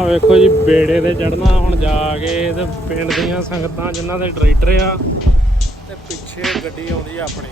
ਆ ਵੇਖੋ ਜੀ ਬੇੜੇ ਤੇ ਚੜਨਾ ਹੁਣ ਜਾ ਕੇ ਤੇ ਪਿੰਡ ਦੀਆਂ ਸੰਗਤਾਂ ਜਿਨ੍ਹਾਂ ਦੇ ਟਰੈਕਟਰ ਆ ਤੇ ਪਿੱਛੇ ਗੱਡੀ ਆਉਂਦੀ ਆ ਆਪਣੀ।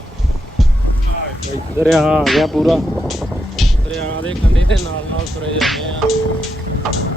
ਜੀ, ਦਰਿਆ ਆ ਗਿਆ ਪੂਰਾ। ਦਰਿਆ ਦੇ ਕੰਢੇ ਦੇ ਨਾਲ ਨਾਲ ਤੁਰੇ ਜਾਂਦੇ ਆ।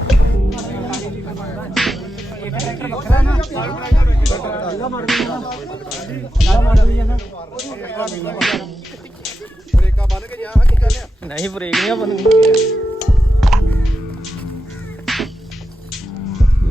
ਨਹੀਂ ਬ੍ਰੇਕ ਨਹੀਂ ਬੰਦ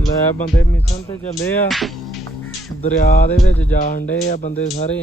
ਲੈ ਬੰਦੇ ਮਿਸ਼ਨ ਤੇ ਚੱਲੇ ਆ। ਦਰਿਆ ਦੇ ਵਿੱਚ ਜਾਣ ਡੇ ਆ ਬੰਦੇ ਸਾਰੇ।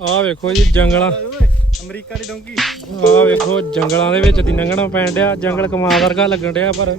ਆਹ ਵੇਖੋ ਜੀ ਜੰਗਲਾਂ। ਅਮਰੀਕਾ ਦੀ ਡੋਂਕੀ ਆਹ ਵੇਖੋ ਜੰਗਲਾਂ ਦੇ ਵਿੱਚ ਦੀ ਲੰਘਣਾ ਪੈਣ ਡਿਆ। ਜੰਗਲ ਕਮਾਲ ਵਰਗਾ ਲੱਗਣ ਡਿਆ ਪਰ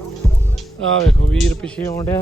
ਆਹ ਵੇਖੋ ਵੀਰ ਪਿੱਛੇ ਆਉਣ ਡਿਆ।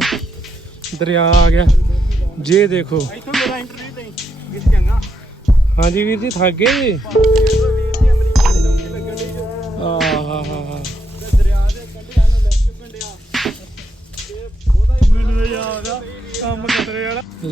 ਦਰਿਆ ਆ ਗਿਆ। ਜੇ ਦੇਖੋ। ਇੱਥੋਂ ਮੇਰਾ ਇੰਟਰਵਿਊ ਤੇ ਵੀਰ ਚੰਗਾ ਹਾਂਜੀ ਵੀਰ ਜੀ ਥੱਕ ਗਏ ਜੀ?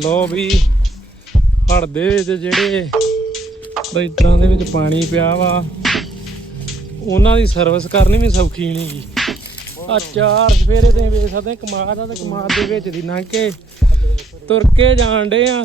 ਲੋ ਵੀ ਹੜ ਦੇ ਵਿੱਚ ਜਿਹੜੇ ਟਰੈਕਟਰਾਂ ਦੇ ਵਿੱਚ ਪਾਣੀ ਪਿਆ ਵਾ, ਉਹਨਾਂ ਦੀ ਸਰਵਿਸ ਕਰਨੀ ਵੀ ਸੌਖੀ ਨਹੀਂ ਜੀ ਆ ਚਾਰ ਸਵੇਰੇ ਤੇ ਵੇਖ ਸਕਦੇ ਹਾਂ ਕਮਾਦ ਆ ਤੇ ਕਮਾਦ ਦੇ ਵਿੱਚ ਦੀ ਲੰਘ ਕੇ ਤੁਰ ਕੇ ਜਾਣ ਡੇ ਆ।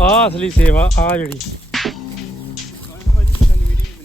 ਆ ਅਸਲੀ ਸੇਵਾ ਆ ਜਿਹੜੀ।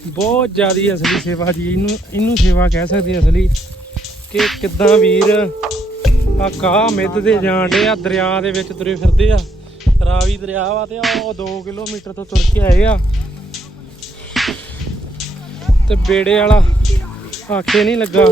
ਬਹੁਤ ਜ਼ਿਆਦੀ ਅਸਲੀ ਸੇਵਾ ਜੀ, ਇਹਨੂੰ ਇਹਨੂੰ ਸੇਵਾ ਕਹਿ ਸਕਦੇ ਅਸਲੀ। ਕਿ ਕਿੱਦਾਂ ਵੀਰ? ਆ ਕਾ ਮਿੱਧ ਦੇ ਜਾਣ ਡੇ ਆ ਦਰਿਆ ਦੇ ਵਿੱਚ ਤੁਰੇ ਫਿਰਦੇ ਆ। ਰਾਵੀ ਦਰਿਆ ਵਾ ਤੇ ਉਹ 2 ਕਿਲੋਮੀਟਰ ਤੋਂ ਤੁਰ ਕੇ ਆਏ ਆ। ਤੇ ਬੇੜੇ ਵਾਲਾ ਆਖੇ ਨਹੀਂ ਲੱਗਾ।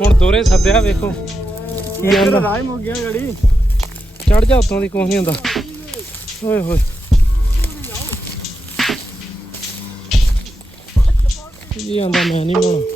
ਹੁਣ ਦੋਰੇ ਸੱਦਿਆ ਵੇਖੋ। ਕੀ ਆਂਦਾ? ਰਾਹ ਮੁੱਕ ਗਿਆ ਗੜੀ? ਚੜ ਜਾ ਉਤੋਂ ਦੀ ਕੁਛ ਨਹੀਂ ਹੁੰਦਾ। ਓਏ ਹੋਏ। ਕੀ ਆਂਦਾ ਮੈਂ ਨਹੀਂ ਮੋਣਾ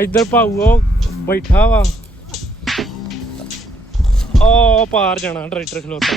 ਇੱਧਰ ਭਾਊ ਉਹ ਬੈਠਾ ਵਾ। ਉਹ ਪਾਰ ਜਾਣਾ ਟਰੈਕਟਰ ਖਲੋਤਾ।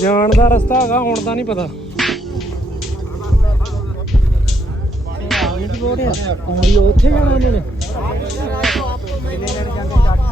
ਜਾਣ ਦਾ ਰਸਤਾ ਹੈਗਾ, ਹੁਣ ਦਾ ਨਹੀਂ ਪਤਾ। ਉੱਥੇ ਜਾਣਾ ਉਹਨਾਂ ਨੇ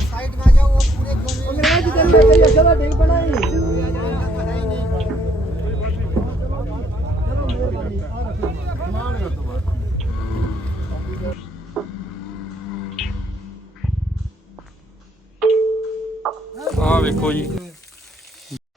ਸਾਈਡ ਨਾ ਜਾਓ ਉਹ ਪੂਰੇ ਉਹ ਮੇਰਾ ਜਿੱਦਣ ਲੈ ਬਣਾਈ ਵੇਖੋ ਜੀ।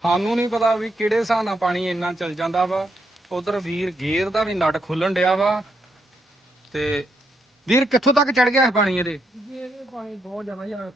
ਸਾਨੂੰ ਨਹੀਂ ਪਤਾ ਵੀ ਕਿਹੜੇ ਹਿਸਾਬ ਨਾਲ ਪਾਣੀ ਇੰਨਾ ਚੱਲ ਜਾਂਦਾ ਵਾ। ਉਧਰ ਵੀਰ ਗੇਰ ਦਾ ਵੀ ਨਟ ਖੁੱਲਣ ਡਿਆ ਵਾ। ਤੇ ਵੀਰ ਕਿੱਥੋਂ ਤੱਕ ਚੜ ਗਿਆ ਇਹ ਪਾਣੀ ਇਹਦੇ? ਪਾਣੀ ਬਹੁਤ ਜ਼ਿਆਦਾ ਯਾਰ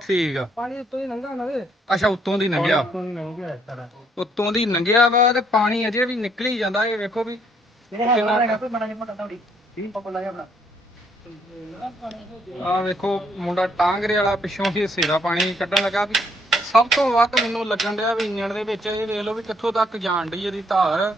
ਠੀਕ ਆ। ਪਾਣੀ ਉੱਤੋਂ ਹੀ ਲੰਘਾ ਨਾ ਦੇ ਅੱਛਾ ਉੱਤੋਂ ਦੀ ਲੰਘਿਆ। ਉੱਤੋਂ ਹੀ ਲੰਘਿਆ ਸਾਰਾ ਉੱਤੋਂ ਦੀ ਲੰਘਿਆ ਵਾ ਤੇ ਪਾਣੀ ਅਜੇ ਵੀ ਨਿਕਲੀ ਜਾਂਦਾ ਇਹ ਵੇਖੋ ਵੀ। ਆ ਵੇਖੋ, ਮੁੰਡਾ ਟਾਂਗਰੇ ਵਾਲਾ ਪਿੱਛੋਂ ਹਿੱਸੇ ਦਾ ਪਾਣੀ ਕੱਢਣ ਲੱਗਾ ਵੀ ਸਭ ਤੋਂ ਵੱਧ ਮੈਨੂੰ ਲੱਗਣ ਡਿਆ ਵੀ ਇੰਜਣ ਦੇ ਵਿੱਚ ਇਹ ਵੇਖ ਲਓ ਵੀ ਕਿੱਥੋਂ ਤੱਕ ਜਾਣ ਡਈ ਇਹਦੀ ਧਾਰ।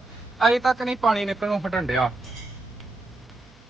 ਅਜੇ ਤੱਕ ਨਹੀਂ ਪਾਣੀ ਨਿਕਲਣੋਂ ਹਟਣ ਡਿਆ।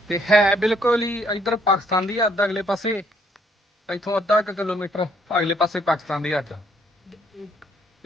ਤੇ ਹੈ ਬਿਲਕੁਲ ਹੀ ਇਧਰ ਪਾਕਿਸਤਾਨ ਦੀ ਹੱਦ ਅਗਲੇ ਪਾਸੇ। ਇੱਥੋਂ ਅੱਧਾ ਕਿਲੋਮੀਟਰ ਅਗਲੇ ਪਾਸੇ ਪਾਕਿਸਤਾਨ ਦੀ ਹੱਦ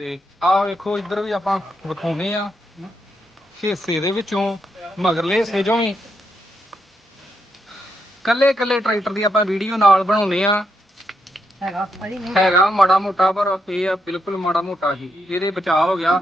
ਤੇ ਆਹ ਵੇਖੋ, ਇੱਧਰ ਵੀ ਆਪਾਂ ਵਿਖਾਉਨੇ ਆ। ਹਿੱਸੇ ਦੇ ਵਿੱਚੋਂ, ਮਗਰਲੇ ਹਿੱਸੇ ਚੋਂ ਵੀ ਕੱਲੇ ਕੱਲੇ ਟਰੈਕਟਰ ਦੀ ਆਪਾਂ ਵੀਡੀਓ ਨਾਲ ਬਣਾਉਨੇ ਆ ਹੈਗਾ ਭਾਜੀ ਹੈਗਾ ਮਾੜਾ ਮੋਟਾ ਪਰ ਇਹ ਆ ਬਿਲਕੁਲ ਮਾੜਾ ਮੋਟਾ ਹੀ। ਇਹਦੇ ਬਚਾਅ ਹੋ ਗਿਆ।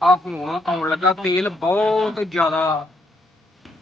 ਆ ਹੁਣ ਆਉਣ ਲੱਗਾ ਤੇਲ ਬਹੁਤ ਜ਼ਿਆਦਾ।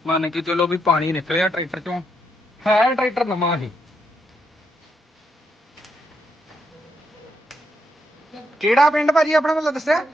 ਮੰਨ ਕੇ ਚਲੋ ਵੀ ਪਾਣੀ ਨਿਕਲਿਆ ਟਰੈਕਟਰ ਚੋਂ। ਹੈ ਟਰੈਕਟਰ ਨਵਾਂ ਹੀ ਕਿਹੜਾ ਪਿੰਡ ਭਾਜੀ ਆਪਣਾ ਮਤਲਬ ਦੱਸਿਆ?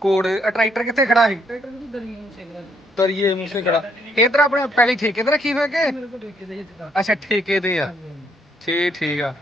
ਕੋੜ ਟਰੈਕਟਰ ਕਿੱਥੇ ਖੜਾ ਸੀ ਤਰੀਏ ਮੂਸੇ ਖੜਾ। ਇਧਰ ਆਪਣੇ ਪਹਿਲੀ ਠੇਕੇ ਤੇ ਰੱਖੀ ਹੋਏ ਕਿ? ਅੱਛਾ ਠੇਕੇ ਤੇ ਆ। ਠੀਕ ਠੀਕ ਆ।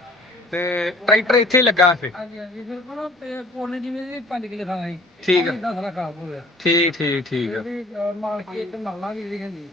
ਤੇ ਟਰੈਕਟਰ ਇੱਥੇ ਹੀ ਲੱਗਾ ਫੇ ਹਾਂਜੀ ਹਾਂਜੀ ਫਿਰ ਕੋਲ ਕੋਨੇ ਜਿਵੇਂ 5 ਕਿਲੇ ਥਾਂ ਸੀ ਠੀਕ ਆ। ਇਦਾਂ ਸਾਰਾ ਖਰਾਬ ਹੋ ਗਿਆ ਠੀਕ ਠੀਕ ਠੀਕ ਆ। ਵੀ ਮਾਲ ਕੇ ਤੇ ਮਰਨਾ ਵੀ ਇਹਦੀ ਕਹਿੰਦੀ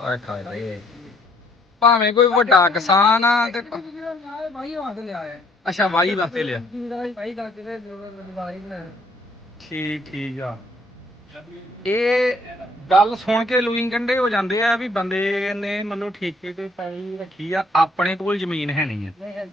ਆਏ ਖਾਏ ਭਾਵੇਂ ਕੋਈ ਵੱਡਾ ਕਿਸਾਨ ਆ ਤੇ ਭਾਈ ਵਾਸਤੇ ਲਿਆ ਹੈ। ਅੱਛਾ ਵਾਹੀ ਵਾਸਤੇ ਲਿਆ। ਜਿੰਦਾ ਭਾਈ ਠੀਕ ਠੀਕ ਆ। ਇਹ ਗੱਲ ਸੁਣ ਕੇ ਲੂਇੰਗ ਕੰਡੇ ਹੋ ਜਾਂਦੇ ਆ ਵੀ ਬੰਦੇ ਨੇ ਮੈਨੂੰ ਠੇਕੇ ਤੇ ਪੈਲੀ ਰੱਖੀ ਆ ਆਪਣੇ ਕੋਲ ਜ਼ਮੀਨ ਹੈ ਨਹੀਂ ਆ।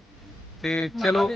ਤੇ ਚਲੋ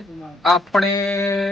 ਆਪਣੇ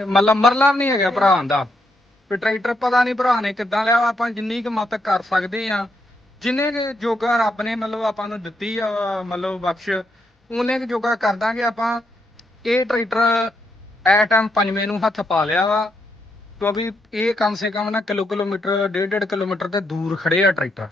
ਮਤਲਬ ਮਰਲਾ ਨਹੀਂ ਹੈਗਾ ਭਰਾ ਦਾ। ਵੀ ਟਰੈਕਟਰ ਪਤਾ ਨਹੀਂ ਭਰਾ ਨੇ ਕਿੱਦਾਂ ਲਿਆ ਆਪਾਂ ਜਿੰਨੀ ਕੁ ਮਤ ਕਰ ਸਕਦੇ ਆ। ਜਿੰਨੇ ਕੁ ਜੋਗਾ ਰੱਬ ਨੇ ਮਤਲਬ ਆਪਾਂ ਨੂੰ ਦਿੱਤੀ ਆ ਮਤਲਬ ਬਖਸ਼ ਉਹਨੇ ਕੁ ਜੋਗਾ ਕਰ ਦਾਂਗੇ ਆਪਾਂ। ਇਹ ਟਰੈਕਟਰ ਐ ਟਾਈਮ ਪੰਜਵੇਂ ਨੂੰ ਹੱਥ ਪਾ ਲਿਆ ਵਾ। ਕਿਉਂਕਿ ਇਹ ਕਮ ਸੇ ਕਮ ਨਾ ਕਿਲੋ ਕਿਲੋਮੀਟਰ ਡੇਢ ਡੇਢ ਕਿਲੋਮੀਟਰ ਤੇ ਦੂਰ ਖੜੇ ਆ ਟਰੈਕਟਰ।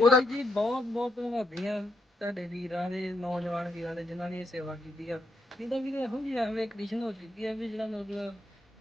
ਉਹਦਾ ਜੀ ਬਹੁਤ ਬਹੁਤ ਧੰਨਵਾਦੀਆਂ ਤੁਹਾਡੇ ਵੀਰਾਂ ਦੇ ਨੌਜਵਾਨ ਵੀਰਾਂ ਦੇ ਜਿਨ੍ਹਾਂ ਨੇ ਇਹ ਸੇਵਾ ਕੀਤੀ ਆ। ਨਹੀਂ ਤਾਂ ਵੀਰੇ ਇਹੋ ਜਿਹੀ ਐਵੇਂ ਕੰਡੀਸ਼ਨ ਹੋ ਚੁੱਕੀ ਹੈ ਵੀ ਜਿਹੜਾ ਮਤਲਬ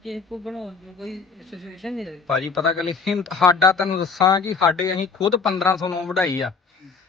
ਕਿਸੇ ਕੋ ਬਣਾਉਣ ਦੀ ਕੋਈ ਸਿਚੁਏਸ਼ਨ ਨਹੀਂ ਰਹੀ। ਭਾਜੀ ਪਤਾ ਇਹ ਸਾਡਾ ਤੈਨੂੰ ਦੱਸਾਂ ਕਿ ਸਾਡੇ ਅਸੀਂ ਖੁਦ 1500 ਨੂੰ ਵਢਾਈ ਆ।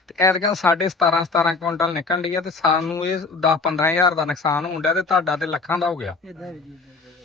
ਤੇ ਐਤਕਾਂ ਸਾਡੇ 17 17 ਕੁਇੰਟਲ ਨਿਕਲਣ ਡਈ ਆ ਤੇ ਸਾਨੂੰ ਇਹ 10 15000 ਦਾ ਨੁਕਸਾਨ ਹੋਣ ਡਿਆ ਤੇ ਤੁਹਾਡਾ ਤੇ ਲੱਖਾਂ ਦਾ ਹੋ ਗਿਆ।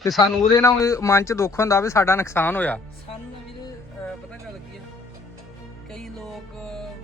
ਤੇ ਸਾਨੂੰ ਉਹਦੇ ਨਾਲ ਮਨ 'ਚ ਦੁੱਖ ਹੁੰਦਾ ਵੀ ਸਾਡਾ ਨੁਕਸਾਨ ਹੋਇਆ। ਸਾਨੂੰ ਨਾ ਵੀਰੇ ਅਹ ਪਤਾ ਗੱਲ ਕੀ ਆ? ਕਈ ਲੋਕ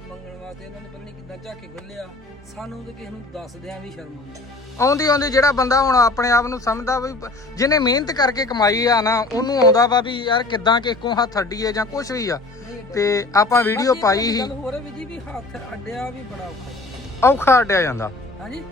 ਮੰਗਣ ਵਾਸਤੇ ਇਹਨਾਂ ਨੇ ਪਤਾ ਨਹੀਂ ਕਿੱਦਾਂ ਝਾਕੇ ਖੁੱਲਿਆ ਸਾਨੂੰ ਤਾਂ ਕਿਸੇ ਨੂੰ ਦੱਸਦਿਆਂ ਵੀ ਸ਼ਰਮ ਆਉਂਦੀ। ਆਉਂਦੀ ਆਉਂਦੀ ਜਿਹੜਾ ਬੰਦਾ ਹੁਣ ਆਪਣੇ ਆਪ ਨੂੰ ਸਮਝਦਾ ਵੀ ਪ- ਜਿਹਨੇ ਮਿਹਨਤ ਕਰਕੇ ਕਮਾਈ ਆ ਨਾ ਉਹਨੂੰ ਆਉਂਦਾ ਵਾ ਵੀ ਯਾਰ ਕਿੱਦਾਂ ਕਿਸੇ ਕੋਲ ਹੱਥ ਅੱਡੀਏ ਜਾਂ ਕੁਝ ਵੀ ਆ। ਨਹੀਂ ਤੇ ਆਪਾਂ ਵੀਡੀਓ ਬਾਕੀ ਪਾਈ ਸੀ। ਗੱਲ ਹੋਰ ਹੈ ਵੀ ਜੀ ਵੀ ਹੱਥ ਅੱਡਿਆ ਵੀ ਬੜਾ ਔਖਾ ਹੈ। ਔਖਾ ਅੱਡਿਆ ਜਾਂਦਾ। ਹਾਂਜੀ?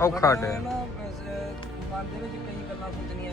ਔਖਾ ਬੜਾ ਅੱਡਿਆ ਨਾ ਬਸ, ਮਨ ਦੇ ਵਿੱਚ ਕਈ ਗੱਲਾਂ ਸੋਚਣੀਆਂ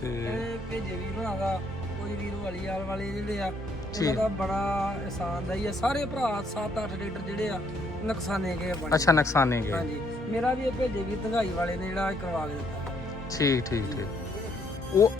ਤੇ ਇਹ ਭੇਜੇ ਵੀਰ ਬਣਾਦਾ ਕੋਈ ਵੀਰ ਵਾਲੀਆਲ ਵਾਲੇ ਜਿਹੜੇ ਆ ਉਹਨਾਂ। ਦਾ ਬੜਾ ਆਸਾਨ ਦਾ ਹੀ ਆ। ਸਾਰੇ ਭਰਾ 7-8 ਲੀਟਰ ਜਿਹੜੇ ਆ ਨੁਕਸਾਨੇ ਗਏ ਬਣੇ ਅੱਛਾ ਨੁਕਸਾਨੇ ਗਏ। ਹਾਂਜੀ। ਮੇਰਾ ਵੀ ਇਹ ਭੇਜੇ ਵੀਰ ਧੰਗਾਈ ਵਾਲੇ ਨੇ ਜਿਹੜਾ ਕਰਵਾ ਕੇ ਦਿੱਤਾ। ਠੀਕ ਠੀਕ ਠੀਕ। ਉਹ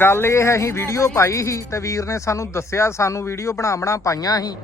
ਗੱਲ ਇਹ ਹੈ ਅਸੀਂ ਵੀਡੀਓ ਪਾਈ ਸੀ ਤੇ ਵੀਰ ਨੇ ਸਾਨੂੰ ਦੱਸਿਆ ਸਾਨੂੰ ਵੀਡੀਓ ਬਣਾ ਬਣਾ ਪਾਈਆਂ ਸੀ।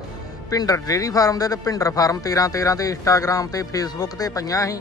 ਭਿੰਡਰ ਡੇਰੀ ਫਾਰਮ ਦੇ ਤੇ ਭਿੰਡਰ ਫਾਰਮ 13 13 ਤੇ ਇੰਸਟਾਗ੍ਰam ਤੇ ਫੇਸਬੁੱਕ ਤੇ ਪਈਆਂ ਸੀ।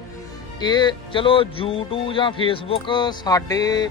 ਇਹ ਚਲੋ YouTube ਜਾਂ Facebook ਸਾਡੇ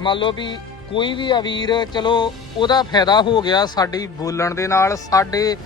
ਮੰਨ ਲਓ ਵੀ ਕੋਈ ਵੀ ਆ ਵੀਰ, ਚਲੋ ਉਹਦਾ ਫਾਇਦਾ ਹੋ ਗਿਆ ਸਾਡੀ ਬੋਲਣ ਦੇ ਨਾਲ, ਸਾਡੇ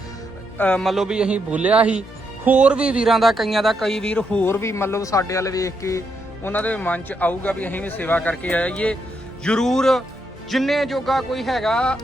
ਮੰਨ ਲਓ ਵੀ ਅਸੀਂ ਬੋਲਿਆ ਹੀ ਹੋਰ ਵੀ ਵੀਰਾਂ ਦਾ, ਕਈਆਂ ਦਾ, ਕਈ ਵੀਰ ਹੋਰ ਵੀ ਮੰਨ ਲਓ ਸਾਡੇ ਵੱਲ ਵੇਖ ਕੇ ਉਹਨਾਂ ਦੇ ਮਨ 'ਚ ਆਊਗਾ ਵੀ ਅਸੀਂ ਵੀ ਸੇਵਾ ਕਰਕੇ ਆਈਏ। ਜ਼ਰੂਰ ਜਿੰਨੇ ਜੋਗਾ ਕੋਈ ਹੈਗਾ,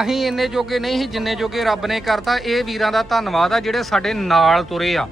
ਅਸੀਂ ਇੰਨੇ ਜੋਗੇ ਨਹੀਂ ਸੀ, ਜਿੰਨੇ ਜੋਗੇ ਰੱਬ ਨੇ ਕਰਤਾ, ਇਹ ਵੀਰਾਂ ਦਾ ਧੰਨਵਾਦ ਆ ਜਿਹੜੇ ਸਾਡੇ ਨਾਲ ਤੁਰੇ ਆ।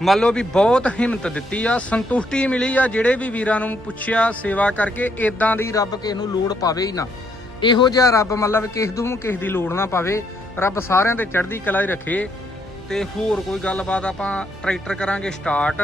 ਮੰਨ ਲਓ ਵੀ ਬਹੁਤ ਹਿੰਮਤ ਦਿੱਤੀ ਆ, ਸੰਤੁਸ਼ਟੀ ਮਿਲੀ ਆ, ਜਿਹੜੇ ਵੀ ਵੀਰਾਂ ਨੂੰ ਪੁੱਛਿਆ ਸੇਵਾ ਕਰਕੇ ਇਦਾਂ ਦੀ ਰੱਬ ਕਿਸੇ ਨੂੰ ਲੋੜ ਪਾਵੇ ਹੀ ਨਾ। ਇਹੋ ਜਿਹਾ ਰੱਬ ਮਤਲਬ ਕਿਸੇ ਨੂੰ ਕਿਸੇ ਦੀ ਲੋੜ ਨਾ ਪਾਵੇ, ਰੱਬ ਸਾਰਿਆਂ ਤੇ ਚੜ੍ਹਦੀ ਕਲਾ ਹੀ ਰੱਖੇ। ਤੇ ਹੋਰ ਕੋਈ ਗੱਲਬਾਤ ਆਪਾਂ ਟਰੈਕਟਰ ਕਰਾਂਗੇ ਸਟਾਰਟ,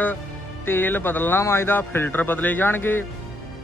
ਤੇਲ ਬਦਲਣਾ ਵਾ ਇਹਦਾ, ਫਿਲਟਰ ਬਦਲੇ ਜਾਣਗੇ।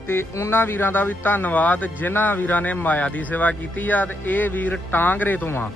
ਤੇ ਉਹਨਾਂ ਵੀਰਾਂ ਦਾ ਵੀ ਧੰਨਵਾਦ, ਜਿਨ੍ਹਾਂ ਵੀਰਾਂ ਨੇ ਮਾਇਆ ਦੀ ਸੇਵਾ ਕੀਤੀ ਆ, ਤੇ ਇਹ ਵੀਰ ਟਾਂਗਰੇ ਤੋਂ ਆ।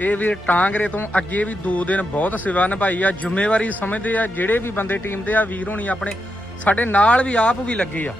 ਇਹ ਵੀਰ ਟਾਂਗਰੇ ਤੋਂ ਅੱਗੇ ਵੀ 2 ਦਿਨ ਬਹੁਤ ਸੇਵਾ ਨਿਭਾਈ ਆ, ਜ਼ਿੰਮੇਵਾਰੀ ਸਮਝਦੇ ਆ, ਜਿਹੜੇ ਵੀ ਬੰਦੇ ਟੀਮ ਦੇ ਆ, ਵੀਰ ਹੋਣੀ ਆਪਣੇ, ਸਾਡੇ ਨਾਲ ਵੀ ਆਪ ਵੀ ਲੱਗੇ ਆ।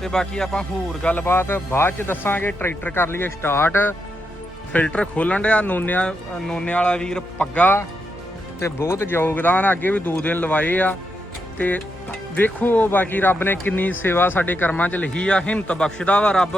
ਤੇ ਬਾਕੀ ਆਪਾਂ ਹੋਰ ਗੱਲਬਾਤ, ਬਾਅਦ ਚ ਦੱਸਾਂਗੇ, ਟਰੈਕਟਰ ਕਰ ਲਈਏ ਸਟਾਰਟ ਫਿਲਟਰ ਖੋਲਣ ਡਿਆ, ਨੋਨਿਆ ਨੋਨੇ ਵਾਲਾ ਵੀਰ ਪੱਗਾ, ਤੇ ਬਹੁਤ ਯੋਗਦਾਨ ਅੱਗੇ ਵੀ 2 ਦਿਨ ਲਵਾਏ ਆ। ਤੇ ਵੇਖੋ ਬਾਕੀ ਰੱਬ ਨੇ ਕਿੰਨੀ ਸੇਵਾ ਸਾਡੇ ਕਰਮਾਂ 'ਚ ਲਿਖੀ ਆ, ਹਿੰਮਤ ਬਖਸ਼ਦਾ ਵਾ ਰੱਬ।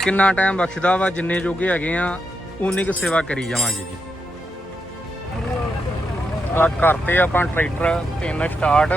ਕਿੰਨਾ ਟਾਈਮ ਬਖਸ਼ਦਾ ਵਾ, ਜਿੰਨੇ ਜੋਗੇ ਹੈਗੇ ਆ ਉਨੀ ਕੁ ਸੇਵਾ ਕਰੀ ਜਾਵਾਂਗੇ ਜੀ। ਆ ਕਰਤੇ ਆਪਾਂ ਟਰੈਕਟਰ ਤਿੰਨ ਸਟਾਰਟ।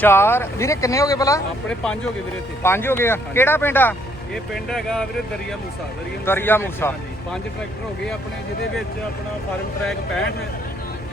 ਚਾਰ ਵੀਰੇ ਕਿੰਨੇ ਹੋ ਗਏ ਭਲਾ? ਆਪਣੇ ਪੰਜ ਹੋ ਗਏ ਵੀਰੇ ਤੇ ਪੰਜ ਹੋ ਗਏ ਆ। ਕਿਹੜਾ ਪਿੰਡ ਆ? ਇਹ ਪਿੰਡ ਹੈਗਾ ਵੀਰੇ ਦਰਿਆ ਮੂਸਾ ਦਰਿਆ ਦਰਿਆ ਮੂਸਾ। ਹਾਂਜੀ ਪੰਜ ਟਰੈਕਟਰ ਹੋ ਗਏ ਆਪਣੇ ਜਿਹਦੇ ਵਿੱਚ ਆਪਣਾ ਫਾਰਮ ਟਰੈਕ 65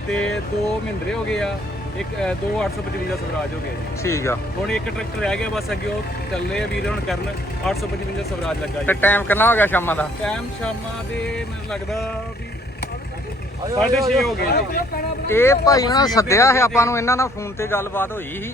ਤੇ ਦੋ ਮਹਿੰਦਰੇ ਹੋ ਗਏ ਆ। ਇੱਕ ਅ, ਦੋ 855 ਦਾ ਸਵਰਾਜ ਹੋ ਗਿਆ ਜੀ। ਠੀਕ ਆ। ਹੁਣ ਇੱਕ ਟਰੈਕਟਰ ਰਹਿ ਗਿਆ ਬਸ ਅੱਗੇ ਉਹ ਚੱਲੇ ਆ ਵੀਰੇ ਹੁਣ ਕਰਨ। 855 ਸਵਰਾਜ ਲੱਗਾ ਤੇ ਜੀ। ਟਾਈਮ ਕਿੰਨਾ ਹੋ ਗਿਆ ਸ਼ਾਮਾਂ ਦਾ? ਟਾਈਮ ਸ਼ਾਮਾਂ ਦੇ ਮੈਨੂੰ ਲੱਗਦਾ ਵੀ 6:30 ਹੋ ਗਏ ਜੀ। ਇਹ ਭਾਈ ਉਹਨਾਂ ਸੱਦਿਆ ਹੈ ਆਪਾਂ ਨੂੰ ਇਹਨਾਂ ਨਾਲ ਫੋਨ ਤੇ ਗੱਲਬਾਤ ਹੋਈ ਸੀ।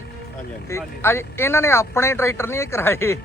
ਤੇ ਅੱਜ ਇਹਨਾਂ ਨੇ ਆਪਣੇ ਟਰੈਕਟਰ ਨਹੀਂ ਕਰਾਏ।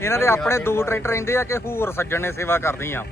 ਇਹਨਾਂ ਦੇ ਆਪਣੇ ਦੋ ਟਰੈਕਟਰ ਰਹਿੰਦੇ ਆ ਕਿ ਹੋਰ ਸੱਜਣ ਨੇ ਸੇਵਾ ਕਰਨੀ ਆ।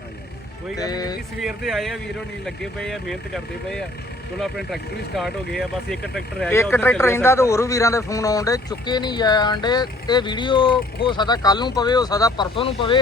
ਕੋਈ ਗੱਲ ਨਹੀਂ ਕਿ ਸਵੇਰ ਦੇ ਆਏ ਆ ਵੀਰੋ ਨਹੀਂ ਲੱਗੇ ਪਏ ਆ ਮਿਹਨਤ ਕਰਦੇ ਪਏ ਆ। ਚਲੋ ਆਪਣੇ ਟਰੈਕਟਰ ਵੀ ਸਟਾਰਟ ਹੋ ਗਏ ਆ ਬਸ ਇੱਕ ਟਰੈਕਟਰ ਰਹਿ ਗਿਆ ਇੱਕ ਟਰੈਕਟਰ ਰਹਿੰਦਾ ਤੇ ਹੋਰ ਵੀਰਾਂ ਦੇ ਫੋਨ ਆਉਂਦੇ ਚੁੱਕੇ ਨਹੀਂ ਜਾਂਦੇ ਇਹ ਵੀਡੀਓ ਹੋ ਸਕਦਾ ਕੱਲ ਨੂੰ ਪਵੇ ਹੋ ਸਕਦਾ ਪਰਸੋਂ ਨੂੰ ਪਵੇ।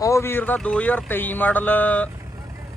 ਉਹ ਵੀਰ ਦਾ 2023 ਮਾਡਲ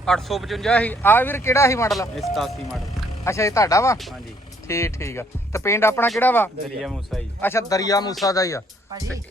855 ਸੀ ਆ ਵੀਰ ਕਿਹੜਾ ਸੀ ਮਾਡਲ? 87 ਮਾਡਲ। ਅੱਛਾ ਇਹ ਤੁਹਾਡਾ ਵਾ? ਹਾਂਜੀ। ਠੀਕ ਠੀਕ ਆ। ਤੇ ਪਿੰਡ ਆਪਣਾ ਕਿਹੜਾ ਵਾ? ਦਰਿਆ ਮੂਸਾ ਜੀ। ਅੱਛਾ ਦਰਿਆ ਮੂਸਾ ਦਾ ਹੀ ਆ। ਭਾਜੀ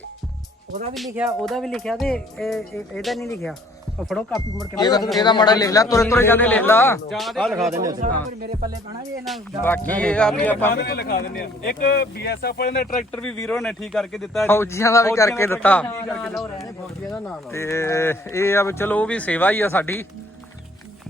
ਉਹਦਾ ਵੀ ਲਿਖਿਆ ਉਹਦਾ ਵੀ ਲਿਖਿਆ ਤੇ ਇਹ- ਇਹ- ਇਹਦਾ ਨਹੀਂ ਲਿਖਿਆ। ਉਹ ਫੜੋ ਕਾਪੀ ਮੁੜ ਕੇ ਇਹਦਾ ਇਹਦਾ ਮਾੜਾ ਲਿਖ ਲੈ ਤੁਰੇ ਤੁਰੇ ਜਾਂਦੇ ਲਿਖ ਲਾ। ਆ ਲਿਖਾ ਦਿੰਦੇ ਮੇਰੇ ਪੱਲੇ ਪਾਣਾ ਵੀ ਇਹਨਾਂ ਦਾ। ਬਾਕੀ ਇਹ ਆ ਵੀ ਆਪਾਂ ਲਿਖਾ ਦਿੰਦੇ ਆ। ਇੱਕ ਬੀਐਸਐਫ ਵਾਲੇ ਦਾ ਟਰੈਕਟਰ ਵੀ ਵੀਰੋ ਨੇ ਠੀਕ ਕਰਕੇ ਦਿੱਤਾ। ਜੀ ਫੌਜੀਆਂ ਦਾ ਵੀ ਕਰਕੇ ਦਿੱਤਾ। ਹੋ ਤੇ ਇਹ ਆ ਵੀ ਚਲੋ ਉਹ ਵੀ ਸੇਵਾ ਹੀ ਆ ਸਾਡੀ।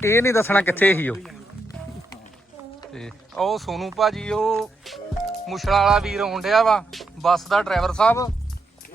ਇਹ ਨਹੀਂ ਦੱਸਣਾ ਕਿੱਥੇ ਸੀ ਉਹ। ਤੇ ਉਹ ਸੋਨੂ ਭਾਜੀ ਉਹ ਮੁਸ਼ਲਾ ਵਾਲਾ ਵੀਰ ਹੁੰਡਿਆ ਵਾ ਬੱਸ ਦਾ ਡਰਾਈਵਰ ਸਾਹਿਬ।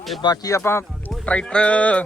ਤੇ ਬਾਕੀ ਆਪਾਂ ਟਰੈਕਟਰ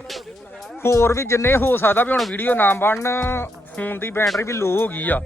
ਹੋਰ ਵੀ ਜਿੰਨੇ ਹੋ ਸਕਦਾ ਵੀ ਹੁਣ ਵੀਡੀਓ ਨਾ ਬਣਨ ਫੋਨ ਦੀ ਬੈਟਰੀ ਵੀ ਲੋ ਹੋ ਗਈ ਆ।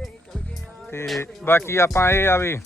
ਤੇ ਬਾਕੀ ਆਪਾਂ ਇਹ ਆ ਵੀ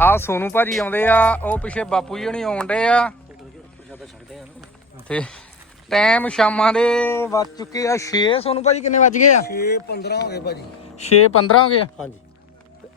ਆ ਸੋਨੂ ਭਾਜੀ ਆਉਂਦੇ ਆ ਉਹ ਪਿੱਛੇ ਬਾਪੂ ਜੀ ਹੁਣੀ ਆਉਂਦੇ ਆ। ਤੇ ਟਾਈਮ ਸ਼ਾਮਾਂ ਦੇ ਵੱਜ ਚੁੱਕੇ ਆ 6 ਸੋਨੂੰ ਭਾਜੀ ਕਿੰਨੇ ਵੱਜ ਗਏ ਆ? 6 15 ਹੋ ਗਏ ਭਾਜੀ। 6 15 ਹੋ ਗਏ ਆ? ਹਾਂਜੀ।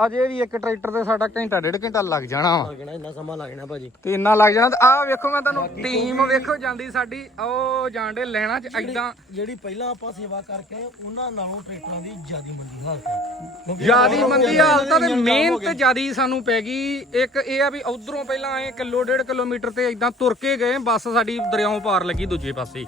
ਅਜੇ ਵੀ ਇੱਕ ਟਰੈਕਟਰ ਤੇ ਸਾਡਾ ਘੰਟਾ ਡੇਢ ਘੰਟਾ ਲੱਗ ਜਾਣਾ ਵਾ। ਲੱਗਣਾ ਇੰਨਾ ਸਮਾਂ ਲੱਗਣਾ ਭਾਜੀ। ਤੇ ਇੰਨਾ ਲੱਗ ਜਾਣਾ ਤੇ ਆਹ ਵੇਖੋ ਮੈਂ ਤੁਹਾਨੂੰ ਟੀਮ ਵੇਖੋ ਜਾਂਦੀ ਸਾਡੀ ਉਹ ਜਾਂਦੇ ਲੈਣਾ ਚ ਐਦਾਂ ਜਿਹੜੀ ਪਹਿਲਾਂ ਆਪਾਂ ਸੇਵਾ ਕਰਕੇ ਉਹਨਾਂ ਨਾਲੋਂ ਟਰੈਕਟਰਾਂ ਦੀ ਜਿਆਦੀ ਮੰਦੀ ਹਾਲਤ ਜਿਆਦੀ ਮੰਦੀ ਹਾਲਤ ਤੇ ਮਿਹਨਤ ਜਿਆਦੀ ਸਾਨੂੰ ਪੈ ਗਈ। ਇੱਕ ਇਹ ਆ ਵੀ ਉਧਰੋਂ ਪਹਿਲਾਂ ਆਏ ਕਿਲੋ ਡੇਢ ਕਿਲੋਮੀਟਰ ਤੇ ਇਦਾਂ ਤੁਰ ਕੇ ਗਏ ਬੱਸ ਸਾਡੀ ਦਰਿਆਓਂ ਪਾਰ ਲੱਗੀ ਦੂਜੇ ਪਾਸੇ।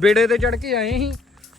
ਬੇੜੇ ਤੇ ਚੜ ਕੇ ਆਏ ਸੀ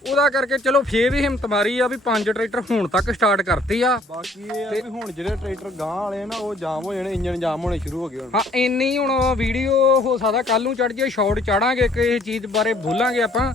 ਉਹਦਾ ਕਰਕੇ ਚਲੋ ਫੇਰ ਵੀ ਹਿੰਮਤ ਮਾਰੀ ਆ ਵੀ ਪੰਜ ਟਰੈਕਟਰ ਹੁਣ ਤੱਕ ਸਟਾਰਟ ਕਰਤੇ ਆ। ਬਾਕੀ ਇਹ ਆ ਵੀ ਹੁਣ ਜਿਹੜੇ ਟਰੈਕਟਰ ਗਾਂ ਵਾਲੇ ਆ ਨਾ ਉਹ ਜਾਮ ਹੋ ਜਾਣੇ ਇੰਜਨ ਜਾਮ ਹੋਣੇ ਸ਼ੁਰੂ ਹੋ ਗਏ ਹੁਣ। ਹਾਂ ਇੰਨੀ ਹੁਣ ਵੀਡੀਓ ਹੋ ਸਕਦਾ ਕੱਲ ਨੂੰ ਚੜ ਜੇ ਸ਼ਾਰਟ ਚਾੜਾਂਗੇ ਕਿ ਇਹ ਚੀਜ਼ ਬਾਰੇ ਬੋਲਾਂਗੇ ਆਪਾਂ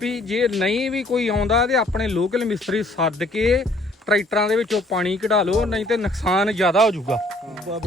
ਵੀ ਜੇ ਨਹੀਂ ਵੀ ਕੋਈ ਆਉਂਦਾ ਤੇ ਆਪਣੇ ਲੋਕਲ ਮਿਸਤਰੀ ਸੱਦ ਕੇ ਟਰੈਕਟਰਾਂ ਦੇ ਵਿੱਚੋਂ ਪਾਣੀ ਕਢਾ ਲਓ ਨਹੀਂ ਤੇ ਨੁਕਸਾਨ ਜ਼ਿਆਦਾ ਹੋ ਜਾਊਗਾ।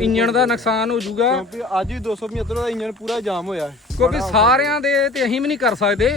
ਇੰਜਣ ਦਾ ਨੁਕਸਾਨ ਹੋ ਜਾਊਗਾ। ਕਿਉਂਕਿ ਅੱਜ ਵੀ 275 ਦਾ ਇੰਜਨ ਪੂਰਾ ਜਾਮ ਹੋਇਆ। ਹੈ ਕਿਉਂਕਿ ਸਾਰਿਆਂ ਦੇ ਤੇ ਅਸੀਂ ਵੀ ਨਹੀਂ ਕਰ ਸਕਦੇ।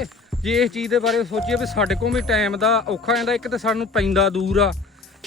ਜੇ ਇਸ ਚੀਜ਼ ਦੇ ਬਾਰੇ ਸੋਚੀਏ ਵੀ ਸਾਡੇ ਕੋਲ ਵੀ ਟਾਈਮ ਦਾ ਔਖਾ ਜਾਂਦਾ ਇੱਕ ਤੇ ਸਾਨੂੰ ਪੈਂਦਾ ਦੂਰ ਆ।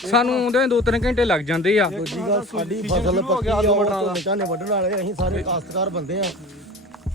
ਸਾਨੂੰ ਆਉਂਦੇ ਦੋ ਤਿੰਨ ਘੰਟੇ ਲੱਗ ਜਾਂਦੇ ਆ। ਦੂਜੀ ਗੱਲ ਸਾਡੀ ਫਸਲ ਪੱਕੀ ਆ ਉਹ। ਝੋਨੇ ਝਾਨੇ ਵੱਢਣ ਵਾਲੇ ਅਸੀਂ ਸਾਰੇ ਕਾਸ਼ਤਕਾਰ ਬੰਦੇ ਆ।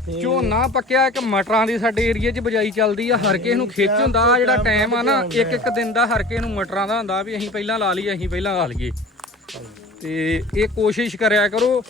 ਤੇ ਝੋਨਾ ਪੱਕਿਆ ਇੱਕ ਮਟਰਾਂ ਦੀ ਸਾਡੇ ਏਰੀਆ 'ਚ ਬਜਾਈ ਚੱਲਦੀ ਆ ਹਰ ਕਿਸੇ ਨੂੰ ਖਿੱਚ ਹੁੰਦਾ ਆਹ ਜਿਹੜਾ ਟਾਈਮ ਆ ਨਾ ਇੱਕ ਇੱਕ ਦਿਨ ਦਾ ਹਰ ਕਿਸੇ ਨੂੰ ਮਟਰਾਂ ਦਾ ਹੁੰਦਾ ਵੀ ਅਸੀਂ ਪਹਿਲਾਂ ਲਾ ਲਈਏ ਅਸੀਂ ਪਹਿਲਾਂ ਲਾ ਲਈਏ। ਤੇ ਇਹ ਕੋਸ਼ਿਸ਼ ਕਰਿਆ ਕਰੋ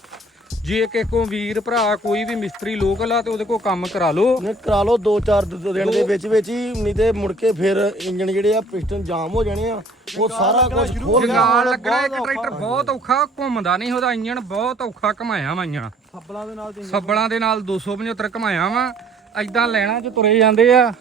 ਜੇ ਕਿ ਕੋ ਵੀਰ ਭਰਾ ਕੋਈ ਵੀ ਮਿਸਤਰੀ ਲੋਕਲ ਆ ਤੇ ਉਹਦੇ ਕੋਲ ਕੰਮ ਕਰਾ ਲਓ। ਨੇ ਕਰਾ ਲਓ 2-4 ਦਿਨ ਦੇ ਵਿੱਚ ਵਿੱਚ ਹੀ ਨਹੀਂ ਤੇ ਮੁੜ ਕੇ ਫਿਰ ਇੰਜਨ ਜਿਹੜੇ ਆ ਪਿਸਟਨ ਜਾਮ ਹੋ ਜਾਣੇ ਆ। ਉਹ ਸਾਰਾ ਕੁਝ ਖੋਲ ਜੰਗਾਲ ਲੱਗਣਾ ਇੱਕ ਟਰੈਕਟਰ ਬਹੁਤ ਔਖਾ ਘੁੰਮਦਾ ਨਹੀਂ ਉਹਦਾ ਇੰਜਣ ਬਹੁਤ ਔਖਾ ਘਮਾਇਆ ਵਾ ਇੰਜਣ। ਸੱਬਲਾਂ ਦੇ ਨਾਲ ਸੱਬਲਾਂ ਦੇ ਨਾਲ 275 ਘਮਾਇਆ ਵਾ। ਐਦਾਂ ਲੈਣਾ ਚ ਤੁਰੇ ਜਾਂਦੇ ਆ।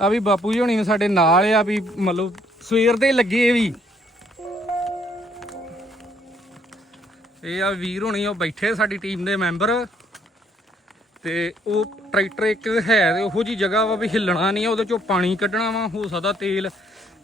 ਆ ਵੀ ਬਾਪੂ ਜੀ ਹੋਣੀ ਸਾਡੇ ਨਾਲ ਆ ਵੀ ਮਤਲਬ ਸਵੇਰ ਦੇ ਲੱਗੇ ਵੀ। ਇਹ ਆ ਵੀਰ ਹੋਣੀ ਉਹ ਬੈਠੇ ਸਾਡੀ ਟੀਮ ਦੇ ਮੈਂਬਰ। ਤੇ ਉਹ ਟਰੈਕਟਰ ਇੱਕ ਹੈ ਤੇ ਉਹੋ ਜੀ ਜਗ੍ਹਾ ਵਾ ਵੀ ਹਿੱਲਣਾ ਨਹੀਂ ਉਹਦੇ ਚੋਂ ਪਾਣੀ ਕੱਢਣਾ ਵਾ ਹੋ ਸਕਦਾ ਤੇਲ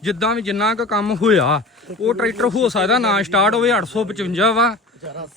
ਜਿੱਦਾਂ ਵੀ ਜਿੰਨਾ ਕੁ ਕੰਮ ਹੋਇਆ ਉਹ ਟਰੈਕਟਰ ਹੋ ਸਕਦਾ ਨਾ ਸਟਾਰਟ ਹੋਵੇ 855 ਵਾ।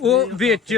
ਉਹ ਵਿੱਚ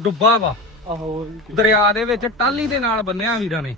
ਡੁੱਬਾ ਵਾ। ਆਹੋ ਦਰਿਆ ਦੇ ਵਿੱਚ ਟਾਲੀ ਦੇ ਨਾਲ ਬੰਨਿਆ ਵੀਰਾਂ ਨੇ।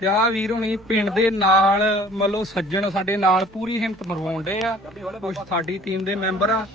ਤੇ ਆ ਵੀਰ ਹੁਣੀ ਪਿੰਡ ਦੇ ਨਾਲ ਮਤਲਬ ਸੱਜਣ ਸਾਡੇ ਨਾਲ ਪੂਰੀ ਹਿੰਮਤ ਮਰਵਾਉਣ ਡੇ ਆ। ਕੁਝ ਸਾਡੀ ਟੀਮ ਦੇ ਮੈਂਬਰ ਆ।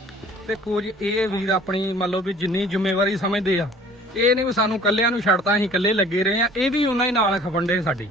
ਤੇ ਕੁਝ ਇਹ ਵੀਰ ਆਪਣੀ ਮਤਲਬ ਵੀ ਜਿੰਨੀ ਜ਼ਿੰਮੇਵਾਰੀ ਸਮਝਦੇ ਆ, ਇਹ ਨਹੀਂ ਵੀ ਸਾਨੂੰ ਕੱਲਿਆਂ ਨੂੰ ਛੱਡਤਾ, ਅਸੀਂ ਇਕੱਲੇ ਲੱਗੇ ਰਹੇ ਆ, ਇਹ ਵੀ ਉਹਨਾਂ ਹੀ ਨਾਲ ਖਵੰਡੇ ਸਾਡੀ।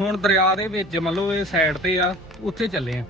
ਹੁਣ ਦਰਿਆ ਦੇ ਵਿੱਚ ਮਤਲਬ ਇਹ ਸਾਈਡ ਤੇ ਆ, ਉੱਥੇ ਚੱਲੇ ਆ।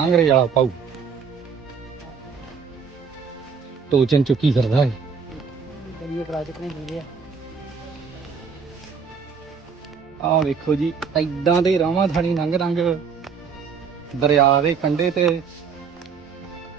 ਕਾਂਗਰੇ ਵਾਲਾ ਪਾਉ ਟੋਚਨ ਚੁੱਕੀ ਕਰਦਾ ਹੈ ਕਰੀਏ ਕਰਾ ਚੁੱਕਨੇ ਹੁੰਦੇ ਆ। ਆਹ ਵੇਖੋ ਜੀ ਐਦਾਂ ਦੇ ਰਾਵਾਂ ਥਾਣੀ ਲੰਘ ਰੰਗ ਦਰਿਆ ਦੇ ਕੰਢੇ ਤੇ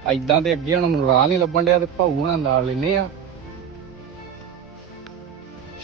ਐਦਾਂ ਦੇ ਅੱਗੇ ਉਹਨਾਂ ਨੂੰ ਰਾਹ ਨਹੀਂ ਲੱਭਣ ਡਿਆ ਤੇ ਭਾਊ ਉਹਨਾਂ ਨਾਲ ਲੈਨੇ ਆ।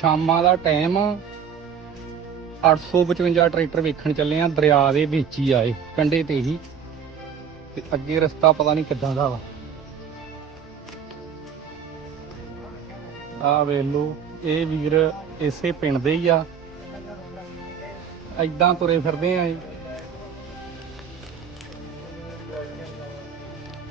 ਸ਼ਾਮਾਂ ਦਾ ਟਾਈਮ 855 ਟਰੈਕਟਰ ਵੇਖਣ ਚੱਲੇ ਆ ਦਰਿਆ ਦੇ ਵਿੱਚ ਹੀ ਆਏ ਕੰਢੇ ਤੇ ਹੀ। ਤੇ ਅੱਗੇ ਰਸਤਾ ਪਤਾ ਨਹੀਂ ਕਿੱਦਾਂ ਦਾ ਵਾ। ਆ ਵੇਖ ਇਹ ਵੀਰ ਇਸੇ ਪਿੰਡ ਦੇ ਹੀ ਆ। ਐਦਾਂ ਤੁਰੇ ਫਿਰਦੇ ਆ ਇਹ।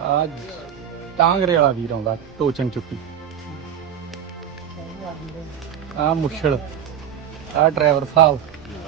ਆ ਟਾਂਗਰੇ ਵਾਲਾ ਵੀਰ ਆਉਂਦਾ, ਟੋਚਨ ਚੁੱਕੀ। ਆ ਮੁਛੜ ਆ ਡਰਾਈਵਰ ਸਾਹਿਬ,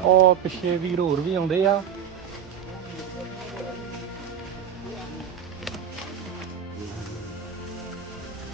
ਉਹ ਪਿੱਛੇ ਵੀਰ ਹੋਰ ਵੀ ਆਉਂਦੇ ਆ।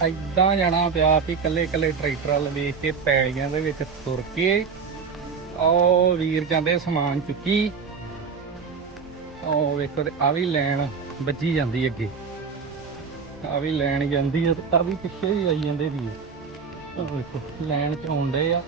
ਐਦਾਂ ਜਾਣਾ ਪਿਆ ਵੀ ਕੱਲੇ ਕੱਲੇ ਟਰੈਕਟਰ ਵਾਲ ਵੇਖ ਕੇ ਪੈਲੀਆਂ ਦੇ ਵਿੱਚ ਤੁਰ ਕੇ ਉਹ ਵੀਰ ਜਾਂਦੇ ਸਮਾਨ ਚੁੱਕੀ। ਉਹ ਵੇਖੋ ਤੇ ਆ ਵੀ ਲੈਣ ਵੱਜੀ ਜਾਂਦੀ ਅੱਗੇ। ਆ ਵੀ ਲੈਣ ਜਾਂਦੀ ਆ ਤੇ ਵੀ ਪਿੱਛੇ ਹੀ ਆਈ ਜਾਂਦੇ ਵੀਰ। ਉਹ ਵੇਖੋ, ਲੈਣ ਚ ਆਉਂਦੇ ਆ।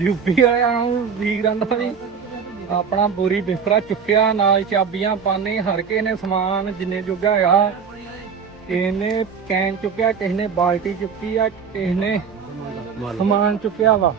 ਯੂਪੀ ਆਇਆ ਹੂੰ ਵੀਰਾਂ ਦਾ ਵੀ ਆਪਣਾ ਬੋਰੀ ਬਿਸਤਰਾ ਚੁੱਕਿਆ ਨਾਲ ਚਾਬੀਆਂ ਪਾਣੇ ਹਰ ਕੇ ਨੇ ਸਮਾਨ ਜਿੰਨੇ ਜੋਗਾ ਹੈਗਾ ਕਿਸੇ ਨੇ ਕੈਨ ਚੁੱਕਿਆ ਕਿਸੇ ਨੇ ਬਾਲਟੀ ਚੁੱਕੀ ਆ ਕਿਸੇ ਨੇ ਸਮਾਨ ਚੁੱਕਿਆ ਵਾ।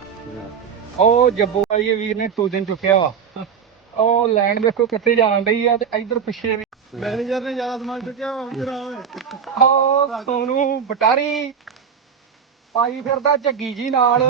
ਉਹ ਜੱਬੋ ਵਾਲੀ ਵੀਰ ਨੇ ਟੋਜਨ ਚੁੱਕਿਆ ਵਾ। ਉਹ ਲੈਣ ਵੇਖੋ ਕਿੱਥੇ ਜਾਣ ਡਈ ਆ ਤੇ ਇਧਰ ਪਿੱਛੇ ਵੀ। ਮੈਨੇਜਰ ਨੇ ਜ਼ਿਆਦਾ ਸਮਾਨ ਚੁੱਕਿਆ ਉਧਰ ਆ ਓਏ। ਓ ਸੋਨੂੰ ਬਟਾਰੀ ਪਾਈ ਫਿਰਦਾ ਝੱਗੀ ਜੀ ਨਾਲ।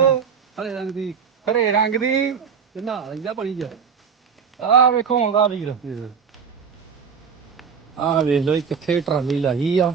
ਹਰੇ ਰੰਗ ਦੀ। ਹਰੇ ਰੰਗ ਦੀ। ਤੇ ਨਹਾ ਲੈਂਦਾ ਪਾਣੀ ਚ। ਆਹ ਵੇਖੋ ਆਉਂਦਾ ਵੀਰ। ਆਹ ਵੇਖ ਇਹ ਕਿੱਥੇ ਟਰਾਲੀ ਲਾਈ ਆ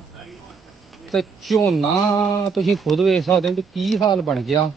ਤੇ ਝੋਨਾ ਤੁਸੀਂ ਖੁਦ ਵੇਖ ਸਕਦੇ ਹੋ ਕੀ ਹਾਲ ਬਣ ਗਿਆ।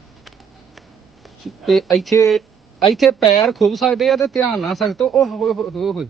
ਤੇ ਇੱਥੇ ਇੱਥੇ ਪੈਰ ਖੁੱਬ ਸਕਦੇ ਆ ਤੇ ਧਿਆਨ ਨਾਲ ਸਕਤੋ ਓਹ ਹੋਏ ਹੋਏ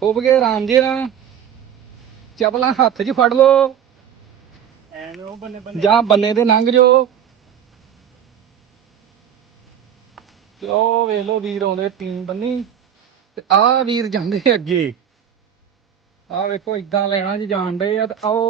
ਖੁੱਬ ਗਏ ਰਾਮ ਜੀ ਨਾ। ਚਪਲਾਂ ਹੱਥ 'ਚ ਫੜ ਐਨ ਉਹ ਬੰਨੇ ਬੰਨੇ ਜਾਂ ਬੰਨੇ ਦੇ ਲੰਘ ਜੋ ਤੇ ਉਹ ਵੇਖ ਲਓ ਵੀਰ ਆਉਂਦੇ ਟੀਮ ਬੰਨੀ। ਤੇ ਆਹ ਵੀਰ ਜਾਂਦੇ ਅੱਗੇ। ਆਹ ਵੇਖੋ ਇਦਾਂ ਲੈਣਾ ਜੀ ਜਾਣ ਆ ਤੇ ਆਓ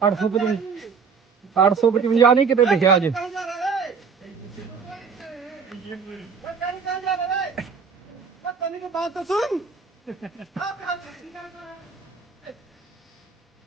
855 855 ਨਹੀਂ ਕਿਤੇ ਲਿਖਿਆ ਅੱਜ।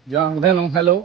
ਜਾਂਦੇ ਨੂੰ ਹੈਲੋ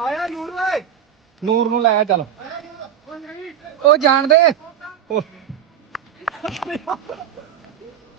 ਆਇਆ ਨੂਰ ਓਏ। ਨੂਰ ਨੂੰ ਲੈ ਚੱਲ। ਉਹ ਜਾਣਦੇ?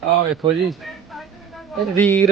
ਆ ਵੇਖੋ ਜੀ। ਇਹ ਵੀਰ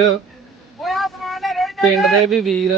ਪਿੰਡ ਦੇ ਵੀ ਵੀਰ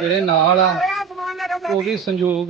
ਜਿਹੜੇ ਨਾਲ ਆ, ਉਹ ਵੀ ਸੰਯੋਗ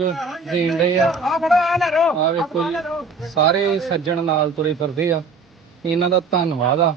ਦੇਣ ਦੇ ਆ। ਆ ਵੇਖੋ ਜੀ, ਸਾਰੇ ਸੱਜਣ ਨਾਲ ਤੁਰੇ ਫਿਰਦੇ ਆ। ਇਹਨਾਂ ਦਾ ਧੰਨਵਾਦ ਆ।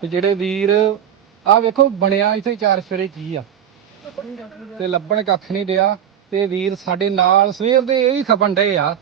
ਤੇ ਜਿਹੜੇ ਵੀਰ ਆ ਵੇਖੋ, ਬਣਿਆ ਇੱਥੇ ਚਾਰ ਸਵੇਰੇ ਕੀ ਆ। ਤੇ ਲੱਭਣ ਕੱਖ ਨਹੀਂ ਡਿਆ। ਤੇ ਵੀਰ ਸਾਡੇ ਨਾਲ ਸਵੇਰ ਦੇ ਇਹ ਹੀ ਖਪਣ ਡਏ ਆ।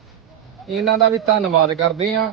ਇਹਨਾਂ ਦਾ ਵੀ ਧੰਨਵਾਦ ਕਰਦੇ ਆ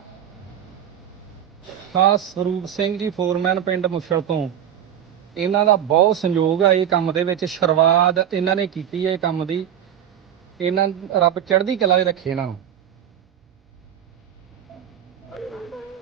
ਖਾਸ ਸਰੂਪ ਸਿੰਘ ਜੀ ਫੋਰਮੈਨ ਪਿੰਡ ਮੁਛਲ ਤੋਂ। ਇਹਨਾਂ ਦਾ ਬਹੁਤ ਸੰਯੋਗ ਆ ਇਹ ਕੰਮ ਦੇ ਵਿੱਚ ਸ਼ੁਰੂਆਤ ਇਹਨਾਂ ਨੇ ਕੀਤੀ ਹੈ ਇਹ ਕੰਮ ਦੀ। ਇਹਨਾਂ ਰੱਬ ਚੜ੍ਹਦੀ ਕਲਾ ਦੇ ਰੱਖੇ ਇਹਨਾਂ ਨੂੰ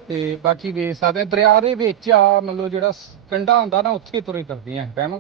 ਤੇ ਬਾਕੀ ਵੇਖ ਸਕਦੇ ਆ, ਦਰਿਆ ਦੇ ਵਿੱਚ ਆ ਮਤਲਬ ਜਿਹੜਾ ਸ- ਕੰਢਾ ਹੁੰਦਾ ਨਾ ਉੱਥੇ ਤੁਰੇ ਫਿਰਦੇ ਆ ਪਹਿਲਾਂ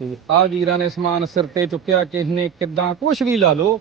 ਤੇ। ਆ ਵੀਰਾਂ ਨੇ ਸਮਾਨ ਸਿਰ ਤੇ ਚੁੱਕਿਆ ਕਿਸ ਨੇ ਕਿਦਾਂ ਕੁਝ ਵੀ ਲਾ ਲਓ।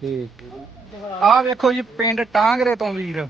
ਤੇ ਆਹ ਵੇਖੋ ਜੀ, ਪਿੰਡ ਟਾਂਗਰੇ ਤੋਂ ਵੀਰ।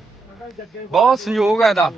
ਬਹੁਤ ਸੰਯੋਗ ਹੈ ਇਹਦਾ।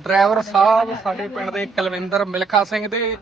ਡਰਾਈਵਰ ਸਾਹਿਬ ਸਾਡੇ ਪਿੰਡ ਦੇ ਕੁਲਵਿੰਦਰ ਮਿਲਖਾ ਸਿੰਘ ਦੇ,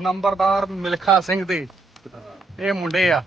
ਨੰਬਰਦਾਰ ਮਿਲਖਾ ਸਿੰਘ ਦੇ। ਇਹ ਮੁੰਡੇ ਆ।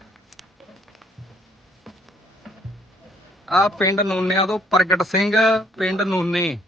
ਆ ਪਿੰਡ ਨੂਨਿਆਂ ਤੋਂ ਪ੍ਰਗਟ ਸਿੰਘ, ਪਿੰਡ ਨੂਨੇ।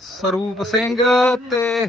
ਸਰੂਪ ਸਿੰਘ ਤੇ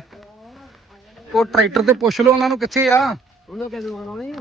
ਉਹ ਟਰੈਕਟਰ ਤੇ ਪੁੱਛ ਲਓ ਉਹਨਾਂ ਨੂੰ ਕਿੱਥੇ ਆ। ਉਹਨਾਂ ਕਹਿੰਦੇ ਆਉਣੀ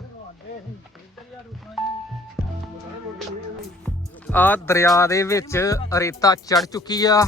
ਆ ਦਰਿਆ ਦੇ ਵਿੱਚ ਰੇਤਾ ਚੜ ਚੁੱਕੀ ਆ।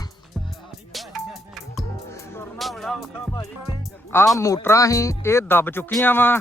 ਆ ਮੋਟਰਾਂ ਹੀ ਇਹ ਦੱਬ ਚੁੱਕੀਆਂ ਵਾ।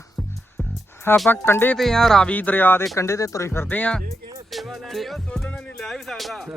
ਆਪਾਂ ਕੰਢੇ ਤੇ ਆ, ਰਾਵੀ ਦਰਿਆ ਦੇ ਕੰਢੇ ਤੇ ਤੁਰੇ ਫਿਰਦੇ ਆ।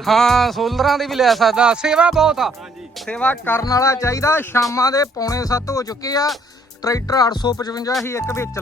ਹਾਂ, ਸੋਲਰਾਂ ਦੀ ਵੀ ਲੈ ਸਕਦਾ। ਸੇਵਾ ਬਹੁਤ ਆ। ਸੇਵਾ ਕਰਨ ਵਾਲਾ ਚਾਹੀਦਾ। ਸ਼ਾਮਾਂ ਦੇ ਪੌਣੇ 7 ਹੋ ਚੁੱਕੇ ਆ। ਟਰੈਕਟਰ 855 ਹੀ ਇੱਕ ਵਿੱਚ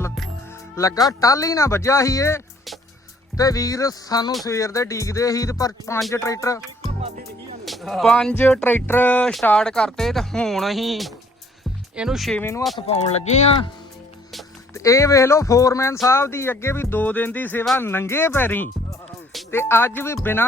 ਲੱਗਾ। ਟਾਲੀ ਨਾ ਵੱਜਿਆ ਸੀ ਇਹ। ਤੇ ਵੀਰ ਸਾਨੂੰ ਸਵੇਰ ਦੇ ਡੀਕਦੇ ਸੀ ਪਰ ਪੰਜ ਟਰੈਕਟਰ ਪੰਜ ਟਰੈਕਟਰ ਸਟਾਰਟ ਕਰਤੇ ਤੇ ਹੁਣ ਅਸੀਂ ਇਹਨੂੰ ਛੇਵੇਂ ਨੂੰ ਹੱਥ ਪਾਉਣ ਲੱਗੇ ਆ ਤੇ ਇਹ ਵੇਖ ਲਓ ਫੋਰਮੈਨ ਸਾਹਿਬ ਦੀ ਅੱਗੇ ਵੀ 2 ਦਿਨ ਦੀ ਸੇਵਾ ਨੰਗੇ ਪੈਰੀ। ਤੇ ਅੱਜ ਵੀ ਬਿਨਾ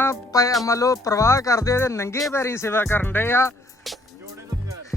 ਮੰਨ ਲਓ ਪ੍ਰਵਾਹ ਕਰਦੇ ਤੇ ਨੰਗੇ ਪੈਰੀ ਸੇਵਾ ਕਰਨ ਰਹੇ ਆ।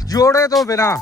ਜੋੜੇ ਤੋਂ ਬਿਨਾ।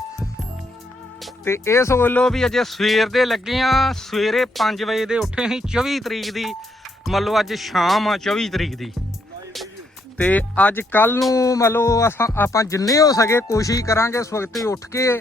ਤੇ ਇਹ ਸੋਚ ਲਓ ਵੀ ਅਜੇ ਸਵੇਰ ਦੇ ਲੱਗੇ ਆ ਸਵੇਰੇ 5 ਵਜੇ ਦੇ ਉੱਠੇ ਅਸੀਂ 24 ਤਰੀਕ ਦੀ। ਮੰਨ ਲਓ ਅੱਜ ਸ਼ਾਮ ਆ 24 ਤਰੀਕ ਦੀ। ਤੇ ਅੱਜ ਕੱਲ ਨੂੰ ਮੰਨ ਲਓ ਅਸਾਂ, ਆਪਾਂ ਜਿੰਨੇ ਹੋ ਸਕੇ ਕੋਸ਼ਿਸ਼ ਕਰਾਂਗੇ ਇਸ ਵਕਤ ਹੀ ਉੱਠ ਕੇ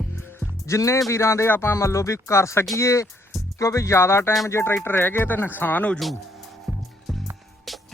ਜਿੰਨੇ ਵੀਰਾਂ ਦੇ ਆਪਾਂ ਮੰਨ ਲਓ ਵੀ ਕਰ ਸਕੀਏ, ਕਿਉਂਕਿ ਜ਼ਿਆਦਾ ਟਾਈਮ ਜੇ ਟਰੈਕਟਰ ਰਹਿ ਗਏ ਤੇ ਨੁਕਸਾਨ ਹੋ ਜੂ।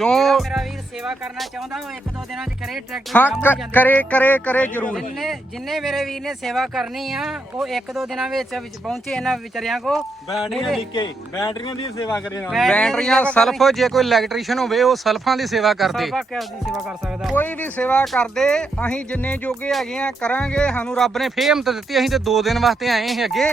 ਕਿਉਂ? ਮੇਰਾ ਵੀਰ ਸੇਵਾ ਕਰਨਾ ਚਾਹੁੰਦਾ ਉਹ ਇੱਕ ਦੋ ਦਿਨਾਂ 'ਚ ਕਰੇ ਟਰੈਕਟਰ ਹਾਂ ਕ-। ਕਰੇ ਕਰੇ ਕਰੇ ਜ਼ਰੂਰ। ਜਿੰਨੇ ਜਿੰਨੇ ਮੇਰੇ ਵੀਰ ਨੇ ਸੇਵਾ ਕਰਨੀ ਆ ਉਹ ਇੱਕ ਦੋ ਦਿਨਾਂ ਵਿੱਚ ਵਿੱਚ ਪਹੁੰਚੇ ਇਹਨਾਂ ਵਿਚਾਰਿਆਂ ਕੋ ਬੈਟਰੀਆਂ ਲਿਕੇ ਬੈਟਰੀਆਂ ਦੀ ਸੇਵਾ ਕਰੇ ਨਾਲ। ਬੈਟਰੀਆਂ ਸਲਫ ਜੇ ਕੋਈ ਇਲੈਕਟ੍ਰੀਸ਼ੀਅਨ ਹੋਵੇ ਉਹ ਸਲਫਾਂ ਦੀ ਸੇਵਾ ਕਰਦੇ। ਸਭਾ ਕਿਸ ਦੀ ਸੇਵਾ ਕਰ ਸਕਦਾ? ਕੋਈ ਵੀ ਸੇਵਾ ਕਰਦੇ ਅਸੀਂ ਜਿੰਨੇ ਜੋਗੇ ਹੈਗੇ ਆ ਕਰਾਂਗੇ। ਸਾਨੂੰ ਰੱਬ ਨੇ ਫੇਰ ਹਿੰਮਤ ਦਿੱਤੀ ਅਸੀਂ ਤੇ 2 ਦਿਨ ਵਾਸਤੇ ਆਏ ਸੀ ਅੱਗੇ।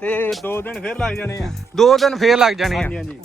ਤੇ ਦੋ ਦਿਨ ਫੇਰ ਲੱਗ ਜਾਣੇ ਆ। 2 ਦਿਨ ਫੇਰ ਲੱਗ ਜਾਣੇ ਆ। ਹਾਂਜੀ ਹਾਂਜੀ।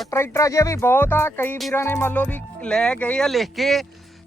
ਤਾਂ ਟਰੈਕਟਰ ਅਜੇ ਵੀ ਬਹੁਤ ਆ ਕਈ ਵੀਰਾਂ ਨੇ ਮੰਨ ਲਓ ਵੀ ਲੈ ਗਏ ਆ ਲਿਖ ਕੇ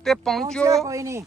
ਤੇ ਪਹੁੰਚੋ। ਕੋਈ ਨਹੀਂ।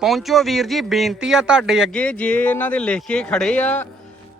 ਪਹੁੰਚੋ ਵੀਰ ਜੀ ਬੇਨਤੀ ਆ ਤੁਹਾਡੇ ਅੱਗੇ ਜੇ ਇਹਨਾਂ ਦੇ ਲਿਖ ਕੇ ਖੜੇ ਆ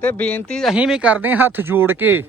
ਤੇ ਬੇਨਤੀ ਅਸੀਂ ਵੀ ਕਰਦੇ ਹਾਂ ਹੱਥ ਜੋੜ ਕੇ।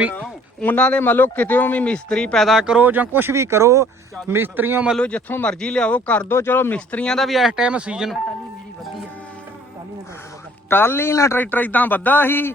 ਉਹਨਾਂ ਦੇ ਮੰਨ ਲਓ ਕਿਤੇੋਂ ਵੀ ਮਿਸਤਰੀ ਪੈਦਾ ਕਰੋ ਜਾਂ ਕੁਝ ਵੀ ਕਰੋ ਮਿਸਤਰੀਆਂ ਮੰਨ ਲਓ ਜਿੱਥੋਂ ਮਰਜ਼ੀ ਲਿਆਓ ਕਰ ਦੋ। ਚਲੋ ਮਿਸਤਰੀਆਂ ਦਾ ਵੀ ਇਸ ਟਾਈਮ ਸੀਜ਼ਨ ਟਾਲੀ ਨਾਲ ਟਰੈਕਟਰ ਇਦਾਂ ਵੱਧਾ ਸੀ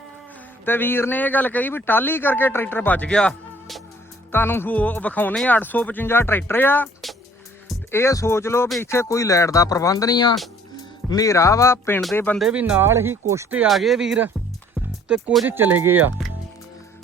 ਤੇ ਵੀਰ ਨੇ ਇਹ ਗੱਲ ਕਹੀ ਵੀ ਟਾਲੀ ਕਰਕੇ ਟਰੈਕਟਰ ਬਚ ਗਿਆ। ਤੁਹਾਨੂੰ ਉਹ ਵਿਖਾਉਨੇ 855 ਟਰੈਕਟਰ ਆ। ਇਹ ਸੋਚ ਲਓ ਵੀ ਇੱਥੇ ਕੋਈ ਲਾਈਟ ਦਾ ਪ੍ਰਬੰਧ ਨਹੀਂ ਆ। ਹਨੇਰਾ ਵਾ, ਪਿੰਡ ਦੇ ਬੰਦੇ ਵੀ ਨਾਲ ਹੀ ਕੁਛ ਤੇ ਆ ਗਏ ਵੀਰ, ਤੇ ਕੁਝ ਚਲੇ ਗਏ ਆ।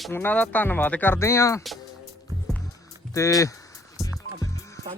ਉਹਨਾਂ ਦਾ ਧੰਨਵਾਦ ਕਰਦੇ ਆ। ਤੇ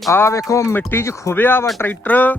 ਆ ਵੇਖੋ, ਮਿੱਟੀ 'ਚ ਖੁਬਿਆ ਵਾ ਟਰੈਕਟਰ।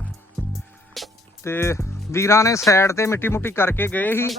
ਤੇ ਵੀਰਾਂ ਨੇ ਸਾਈਡ ਤੇ ਮਿੱਟੀ ਮੁੱਟੀ ਕਰਕੇ ਗਏ ਸੀ।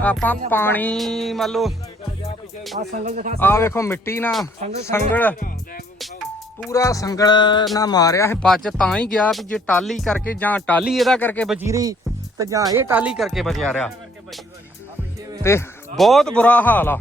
ਆਪਾਂ ਪਾਣੀ, ਮੰਨ ਲਓ ਆ ਵੇਖੋ ਮਿੱਟੀ ਨਾ ਸੰਗਲ ਪੂਰਾ ਸੰਗਲ ਨਾ ਮਾਰਿਆ ਹੈ ਬਚ ਤਾਂ ਹੀ ਗਿਆ ਵੀ ਜੇ ਟਾਲੀ ਕਰਕੇ ਜਾਂ ਟਾਲੀ ਇਹਦਾ ਕਰਕੇ ਬਚੀ ਰਹੀ ਤੇ ਜਾਂ ਇਹ ਟਾਲੀ ਕਰਕੇ ਬਚਿਆ ਰਿਹਾ। ਤੇ ਬਹੁਤ ਬੁਰਾ ਹਾਲ ਆ।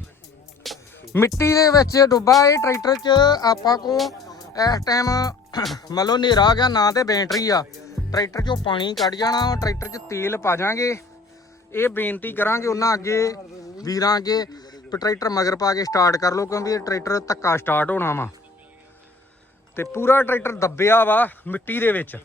ਮਿੱਟੀ ਦੇ ਵਿੱਚ ਡੁੱਬਾ ਇਹ ਟਰੈਕਟਰ 'ਚ ਆਪਾਂ ਕੋ ਇਸ ਟਾਈਮ ਮੰਨ ਲਓ ਹਨੇਰਾ ਆ ਗਿਆ ਨਾ ਤੇ ਬੈਟਰੀ ਆ। ਟਰੈਕਟਰ 'ਚੋਂ ਪਾਣੀ ਕੱਢ ਜਾਣਾ ਟਰੈਕਟਰ 'ਚ ਤੇਲ ਪਾ ਜਾਾਂਗੇ। ਇਹ ਬੇਨਤੀ ਕਰਾਂਗੇ ਉਹਨਾਂ ਅੱਗੇ ਵੀਰਾਂ ਅੱਗੇ ਵੀ ਟਰੈਕਟਰ ਮਗਰ ਪਾ ਕੇ ਸਟਾਰਟ ਕਰ ਲਓ ਕਿਉਂਕਿ ਇਹ ਟਰੈਕਟਰ ਧੱਕਾ ਸਟਾਰਟ ਹੋਣਾ ਵਾ। ਤੇ ਪੂਰਾ ਟਰੈਕਟਰ ਦੱਬਿਆ ਵਾ ਮਿੱਟੀ ਦੇ ਵਿੱਚ।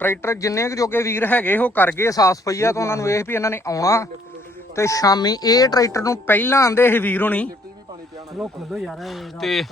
ਟਰੈਕਟਰ ਜਿੰਨੇ ਕੁ ਜੋਗੇ ਵੀਰ ਹੈਗੇ ਉਹ ਕਰ ਗਏ ਸਾਫ਼ ਸਫਾਈਆ ਤਾਂ ਉਹਨਾਂ ਨੂੰ ਇਹ ਵੀ ਇਹਨਾਂ ਨੇ ਆਉਣਾ। ਤੇ ਸ਼ਾਮੀ ਇਹ ਟਰੈਕਟਰ ਨੂੰ ਪਹਿਲਾਂ ਆਂਦੇ ਇਹ ਵੀਰ ਹੋਣੀ। ਤੇ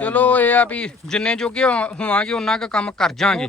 ਚਲੋ ਇਹ ਆ ਵੀ ਜਿੰਨੇ ਜੋਗੇ ਹੋਵਾਂਗੇ ਉਹਨਾਂ ਕੁ ਕੰਮ ਕਰ ਜਾਾਂਗੇ।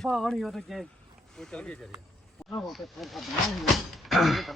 ਭਾਗ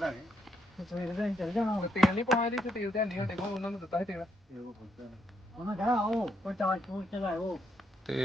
ਨਹੀਂ ਉਹ ਚੱਲ ਗਏ ਜਰੇ ਤੇਲ ਨਹੀਂ ਪਾਉਣਾ ਇਹਦੇ ਤੇ ਤੇਲ ਤੇ ਨਹੀਂ ਦੇਖੋ ਉਹਨਾਂ ਨੂੰ ਦਿੱਤਾ ਸੀ ਤੇਲ ਉਹਨਾਂ ਕਹਾ ਆਓ ਕੋਈ ਚਾਰ ਚੂਰ ਚਲਾਓ ਤੇ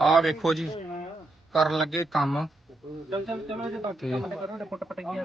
ਆਹ ਵੇਖੋ ਜੀ, ਕਰਨ ਲੱਗੇ ਕੰਮ। ਚੱਲ ਚੱਲ ਚਲੋ ਜੇ ਬਾਕੀ ਕੰਮ ਕਰੋ ਤੇ ਪਟਈਆਂ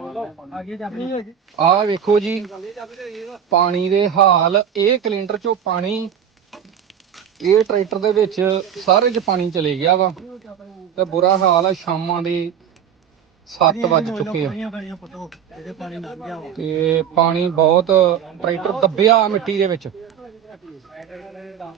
ਅੱਗੇ ਜਾ ਆਪਣੀ ਆਹ ਵੇਖੋ ਜੀ, ਪਾਣੀ ਦੇ ਹਾਲ, ਇਹ ਕਲਿੰਡਰ ਚੋਂ ਪਾਣੀ, ਇਹ ਟਰੈਕਟਰ ਦੇ ਵਿੱਚ ਸਾਰੇ ਚ ਪਾਣੀ ਚਲੇ ਗਿਆ ਵਾ। ਤੇ ਬੁਰਾ ਹਾਲ ਆ, ਸ਼ਾਮਾਂ ਦੇ 7 ਵੱਜ ਚੁੱਕੇ ਆ। ਤੇ ਪਾਣੀ ਬਹੁਤ ਟਰੈਕਟਰ ਦੱਬਿਆ ਮਿੱਟੀ ਦੇ ਵਿੱਚ।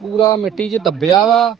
ਪੂਰਾ ਮਿੱਟੀ 'ਚ ਦੱਬਿਆ ਵਾ।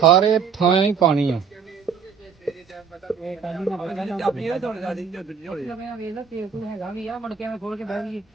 ਸਾਰੇ ਥਾਂ ਹੀ ਪਾਣੀ ਆ।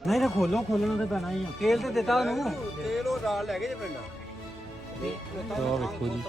ਨਹੀਂ ਤਾਂ ਖੋਲੋ ਖੋਲਣਾ ਤੇ ਪੈਣਾ ਹੀ ਆ। ਤੇਲ ਤੇ ਦਿੱਤਾ ਉਹਨੂੰ। ਆਹ ਵੇਖੋ ਜੀ।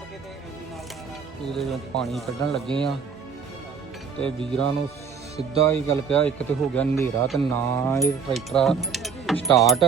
ਇਹਦੇ ਵਿੱਚ ਪਾਣੀ ਕੱਢਣ ਲੱਗੇ ਆ। ਤੇ ਵੀਰਾਂ ਨੂੰ ਸਿੱਧਾ ਹੀ ਗੱਲ ਪਿਆ ਇੱਕ ਤੇ ਹੋ ਗਿਆ ਹਨੇਰਾ ਤੇ ਨਾ ਇਹ ਟਰੈਕਟਰ ਸਟਾਰਟ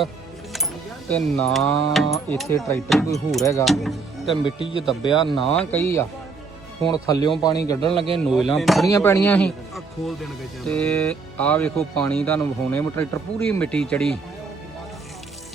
ਤੇ ਨਾ ਇੱਥੇ ਟਰੈਕਟਰ ਕੋਈ ਹੋਰ ਹੈਗਾ। ਤੇ ਮਿੱਟੀ 'ਚ ਦੱਬਿਆ ਨਾ ਕਈ ਆ। ਹੁਣ ਥੱਲਿਓਂ ਪਾਣੀ ਕੱਢਣ ਲੱਗੇ ਨੋਇਲਾਂ ਫੜੀਆਂ ਪੈਣੀਆਂ ਸੀ। ਤੇ ਆਹ ਵੇਖੋ ਪਾਣੀ ਤੁਹਾਨੂੰ ਵਿਖਾਉਣੇ ਟਰੈਕਟਰ ਪੂਰੀ ਮਿੱਟੀ ਚੜੀ।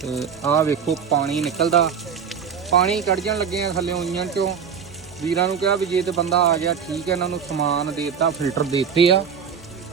ਤੇ ਆਹ ਵੇਖੋ ਪਾਣੀ ਨਿਕਲਦਾ। ਪਾਣੀ ਕੱਢ ਜਾਣ ਲੱਗੇ ਆ ਥੱਲੇ ਇੰਜਣ ਚੋਂ ਵੀਰਾਂ ਨੂੰ ਕਿਹਾ ਵੀ ਜੇ ਤੇ ਬੰਦਾ ਆ ਗਿਆ ਠੀਕ ਹੈ ਇਹਨਾਂ ਨੂੰ ਸਮਾਨ ਦੇਤਾ ਫਿਲਟਰ ਦੇਤੇ ਆ।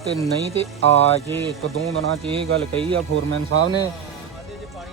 ਤੇ ਨਹੀਂ ਤੇ ਆ ਕੇ ਇੱਕ ਦੋ ਦਿਨਾਂ 'ਚ ਇਹ ਗੱਲ ਕਹੀ ਆ ਫੋਰਮੈਨ ਸਾਹਿਬ ਨੇ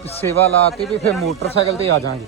ਕਿ ਸੇਵਾ ਲਾਤੀ ਵੀ ਫਿਰ ਮੋਟਰਸਾਈਕਲ ਤੇ ਆ ਜਾਾਂਗੇ।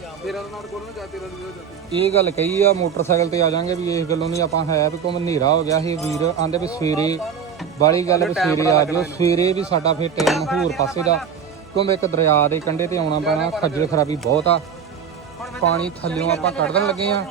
ਇਹ ਗੱਲ ਕਹੀ ਆ ਮੋਟਰਸਾਈਕਲ ਤੇ ਆ ਜਾਾਂਗੇ ਵੀ ਇਸ ਗੱਲੋਂ ਨਹੀਂ ਆਪਾਂ ਹੈ ਵੀ ਕੋਈ ਹਨੇਰਾ ਹੋ ਗਿਆ ਇਹ ਵੀਰ ਆਂਦੇ ਵੀ ਸਵੇਰੇ ਬਾਲੀ ਗੱਲ ਵੀ ਸਵੇਰੇ ਆ ਜਿਓ ਸਵੇਰੇ ਵੀ ਸਾਡਾ ਫਿਰ ਟਾਈਮ ਹੋਰ ਪਾਸੇ ਦਾ। ਕਿਉਂਕਿ ਇੱਕ ਦਰਿਆ ਦੇ ਕੰਢੇ ਤੇ ਆਉਣਾ ਪੈਣਾ ਖੱਜਲ ਖਰਾਬੀ ਬਹੁਤ ਆ। ਪਾਣੀ ਥੱਲਿਓਂ ਆਪਾਂ ਕੱਢਣ ਲੱਗੇ ਆ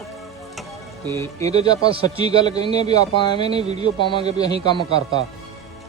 ਤੇ ਇਹਦੇ 'ਚ ਆਪਾਂ ਸੱਚੀ ਗੱਲ ਕਹਿੰਦੇ ਆ ਵੀ ਆਪਾਂ ਐਵੇਂ ਨਹੀਂ ਵੀਡੀਓ ਪਾਵਾਂਗੇ ਵੀ ਅਸੀਂ ਕੰਮ ਕਰਤਾ।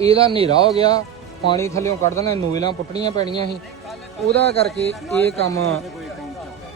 ਇਹਦਾ ਹਨੇਰਾ ਹੋ ਗਿਆ, ਪਾਣੀ ਥੱਲਿਓਂ ਕੱਢ ਦੇਣਾ ਨੋਇਲਾਂ ਪੁੱਟਣੀਆਂ ਪੈਣੀਆਂ ਸੀ। ਉਹਦਾ ਕਰਕੇ ਇਹ ਕੰਮ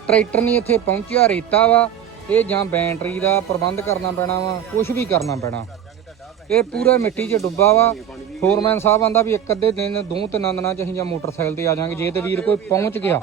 ਟਰੈਕਟਰ ਨਹੀਂ ਇੱਥੇ ਪਹੁੰਚਿਆ, ਰੇਤਾ ਵਾ। ਇਹ ਜਾਂ ਬੈਟਰੀ ਦਾ ਪ੍ਰਬੰਧ ਕਰਨਾ ਪੈਣਾ ਵਾ ਕੁਝ ਵੀ ਕਰਨਾ ਪੈਣਾ। ਇਹ ਪੂਰੇ ਮਿੱਟੀ 'ਚ ਡੁੱਬਾ ਵਾ। ਫੋਰਮੈਨ ਸਾਹਿਬ ਆਂਦਾ ਵੀ ਇੱਕ ਅੱਧੇ ਦਿਨ ਦੋ ਤਿੰਨ ਦਿਨਾਂ 'ਚ ਅਸੀਂ ਜਾਂ ਮੋਟਰਸਾਈਕਲ ਤੇ ਆ ਜਾਾਂਗੇ। ਜੇ ਤੇ ਵੀਰ ਕੋਈ ਪਹੁੰਚ ਗਿਆ।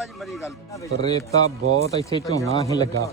ਰੇਤਾ ਬਹੁਤ ਇੱਥੇ ਝੋਨਾ ਹੀ ਲੱਗਾ।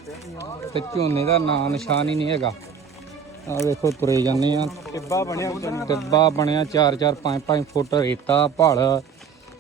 ਤੇ ਝੋਨੇ ਦਾ ਨਾਂ ਨਿਸ਼ਾਨ ਹੀ ਨਹੀਂ ਹੈਗਾ। ਆ ਵੇਖੋ ਤੁਰੇ ਜਾਂਦੇ ਆ। ਟਿੱਬਾ ਬਣਿਆ ਟਿੱਬਾ ਬਣਿਆ 4 4 5 5 ਫੁੱਟ ਰੇਤਾ ਭਲ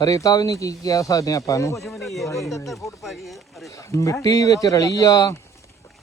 ਰੇਤਾ ਵੀ ਨਹੀਂ ਕੀ ਕਹਿ ਸਕਦੇ ਆਪਾਂ ਨੂੰ। ਮਿੱਟੀ ਵਿੱਚ ਰਲੀ ਆ।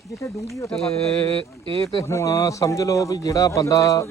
ਜਿੱਥੇ ਡੂੰਗੀ ਤੇ ਇਹ ਤੇ ਹੁਣ ਸਮਝ ਲਓ ਵੀ ਜਿਹੜਾ ਬੰਦਾ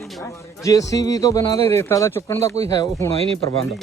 ਜੀਸੀਬੀ ਤੋਂ ਬਿਨਾਂ ਦੇ ਰੇਤਾ ਦਾ ਚੁੱਕਣ ਦਾ ਕੋਈ ਹੈ ਉਹ ਹੋਣਾ ਹੀ ਨਹੀਂ ਪ੍ਰਬੰਧ।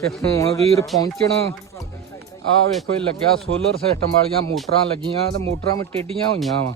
ਤੇ ਹੁਣ ਵੀਰ ਪਹੁੰਚਣ। ਆ ਵੇਖੋ ਇਹ ਲੱਗਿਆ ਸੋਲਰ ਸਿਸਟਮ ਵਾਲੀਆਂ ਮੋਟਰਾਂ ਲੱਗੀਆਂ ਤੇ ਮੋਟਰਾਂ ਵਿੱਚ ਟੇਡੀਆਂ ਹੋਈਆਂ ਵਾ।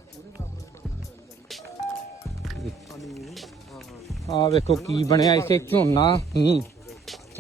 ਆ ਵੇਖੋ ਕੀ ਬਣਿਆ ਇੱਥੇ ਝੋਨਾ ਹੀ।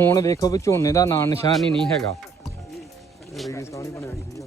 ਹੁਣ ਵੇਖੋ ਵੀ ਝੋਨੇ ਦਾ ਨਾਂ ਨਿਸ਼ਾਨ ਹੀ ਨਹੀਂ ਹੈਗਾ। ਰੇਗਿਸਤਾਨ ਹੀ ਬਣਿਆ ਸੀ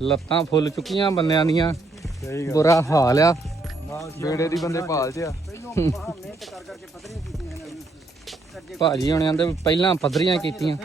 ਲੱਤਾਂ ਫੁੱਲ ਚੁੱਕੀਆਂ ਬੰਦਿਆਂ ਦੀਆਂ। ਬੁਰਾ ਹਾਲ ਆ। ਬੇੜੇ ਦੀ ਬੰਦੇ ਭਾਲ ਚ ਆ ਭਾਜੀ ਹੁਣਿਆਂ ਦੇ ਪਹਿਲਾਂ ਪੱਧਰੀਆਂ ਕੀਤੀਆਂ।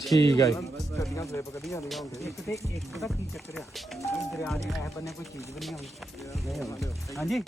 ਠੀਕ ਆ ਜੀ। ਗੱਡੀਆਂ ਸਲਿੱਪ ਕੱਢੀਆਂ ਹੁੰਦੀਆਂ। ਹੁੰਦੇ ਇੱਕ ਤੇ ਇੱਕ ਦਾ ਕੀ ਚੱਕਰ ਆ? ਦਰਿਆ ਦੇ ਇਹ ਬੰਨੇ ਕੋਈ ਚੀਜ਼ ਵੀ ਨਹੀਂ ਆਉਂਦੀ। ਹਾਂਜੀ?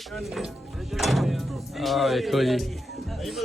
ਆ ਵੇਖੋ ਜੀ।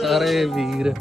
ਸਾਰੇ ਵੀਰ।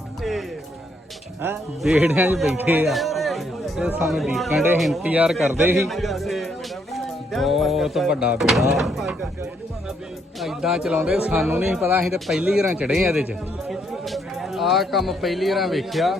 ਬੇੜਿਆਂ 'ਚ ਬੈਠੇ ਆ। ਤੇ ਸਾਨੂੰ ਡੀਕਣ ਦੇ ਇੰਤਜ਼ਾਰ ਕਰਦੇ ਸੀ। ਬਹੁਤ ਵੱਡਾ ਬੇੜਾ। ਐਦਾਂ ਚਲਾਉਂਦੇ, ਸਾਨੂੰ ਨਹੀਂ ਪਤਾ, ਅਸੀਂ ਤੇ ਪਹਿਲੀ ਵਾਰਾਂ ਚੜੇ ਆ ਇਹਦੇ 'ਚ। ਆਹ ਕੰਮ ਪਹਿਲੀ ਵਾਰਾਂ ਵੇਖਿਆ।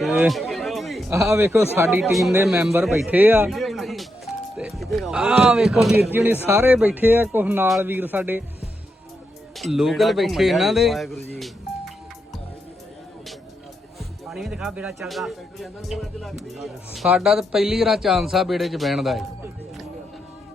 ਤੇ ਆਹ ਵੇਖੋ, ਸਾਡੀ ਟੀਮ ਦੇ ਮੈਂਬਰ ਬੈਠੇ ਆ। ਤੇ ਆਹ ਵੇਖੋ ਵੀਰ ਜੀ ਹੁਣੀ ਸਾਰੇ ਬੈਠੇ ਆ ਕੁਝ ਨਾਲ ਵੀਰ ਸਾਡੇ। ਲੋਕਲ ਬੈਠੇ ਇਹਨਾਂ ਦੇ। ਪਾਣੀ ਵੀ ਦਿਖਾ ਬੇੜਾ ਚੱਲਦਾ। ਸਾਡਾ ਤਾਂ ਪਹਿਲੀ ਵਾਰ ਚਾਂਸ ਆ ਬੇੜੇ 'ਚ ਬਹਿਣ ਦਾ ਏ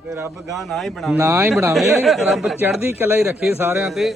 ਤੇ ਰੱਬ ਗਾਂ ਨਾ ਹੀ ਬਣਾਵੇ। ਨਾ ਹੀ ਬਣਾਵੇ ਰੱਬ ਚੜ੍ਹਦੀ ਕਲਾ ਹੀ ਰੱਖੇ ਸਾਰਿਆਂ ਤੇ।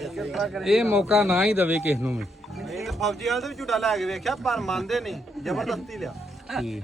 ਇਹ ਮੌਕਾ ਨਾ ਹੀ ਦਵੇ ਕਿਸ ਨੂੰ ਵੀ। ਇਹ ਤਾਂ ਫੌਜੀ ਵਾਲੇ ਦੇ ਵੀ ਝੂਟਾ ਲੈ ਕੇ ਵੇਖਿਆ ਪਰ ਮੰਨਦੇ ਨਹੀਂ। ਜ਼ਬਰਦਸਤੀ ਲਿਆ। ਠੀਕ।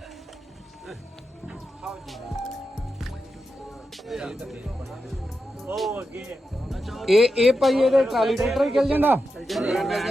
ਇਹ ਇਹ ਭਾਈ ਇਹਦੇ ਟਰਾਲੀ ਟਰੈਕਟਰ ਹੀ ਚੱਲ ਜਾਂਦਾ?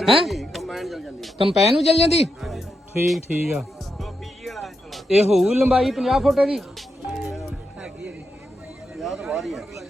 ਹੈ? ਕੰਬਾਈਨ ਚੱਲ ਜਾਂਦੀ ਕੰਪੈਨ ਨੂੰ ਚੱਲ ਜਾਂਦੀ? ਠੀਕ ਠੀਕ ਆ। ਇਹ ਹੋਊ ਲੰਬਾਈ 50 ਫੁੱਟ ਦੀ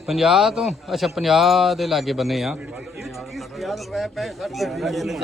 50 ਤੋਂ? ਅੱਛਾ 50 ਦੇ ਲਾਗੇ ਬੰਨੇ ਆ।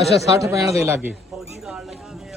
ਅੱਛਾ 60 ਪੈਣ ਦੇ ਲਾਗੇ।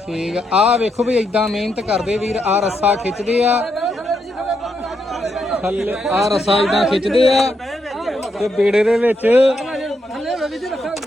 ਠੀਕ ਆ। ਆਹ ਵੇਖੋ ਵੀ ਇਦਾਂ ਮਿਹਨਤ ਕਰਦੇ ਵੀਰ ਆ ਰੱਸਾ ਖਿੱਚਦੇ ਆ। ਥੱਲੇ ਆ ਰੱਸਾ ਇਦਾਂ ਖਿੱਚਦੇ ਆ। ਤੇ ਬੇੜੇ ਦੇ ਵਿੱਚ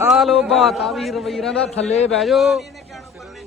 ਆ ਲੋ ਬਾਤਾ ਵੀਰ ਵੀਰਾਂ ਦਾ ਥੱਲੇ ਬਹਿ ਜਾਓ।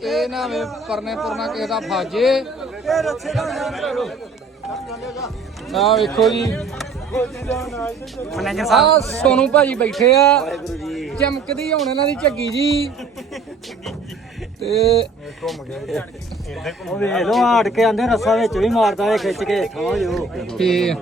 ਇਹ ਨਾ ਵੇ ਪਰਨੇ ਪੁਰਨਾ ਕਿਸੇ ਦਾ ਫਾਜੇ। ਆ ਵੇਖੋ ਜੀ। ਆ ਸੋਨੂ ਭਾਜੀ ਬੈਠੇ ਆ। ਚਮਕਦੀ ਹੁਣ ਇਹਨਾਂ ਦੀ ਝੱਗੀ ਜੀ। ਤੇ ਉਹ ਵੇਖ ਲੋ ਆੜ ਕੇ ਆਂਦੇ ਰਸਾ ਵਿੱਚ ਵੀ ਮਾਰਦਾ ਏ ਖਿੱਚ ਕੇ। ਥਾਂ ਜੋ ਤੇ ਇਹ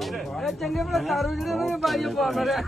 ਚੰਗੇ ਭਲੇ ਤਾਰੂ ਜਿਹੜੇ ਨੇ ਬਾਈ ਪਾਉਂਦਾ ਰਿਹਾ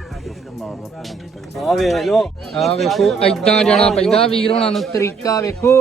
ਆ ਵੇਖ ਲੋ ਆ ਵੇਖੋ ਐਦਾਂ ਜਾਣਾ ਪੈਂਦਾ ਵੀਰ ਹੋਣਾ ਨੂੰ ਤਰੀਕਾ ਵੇਖੋ।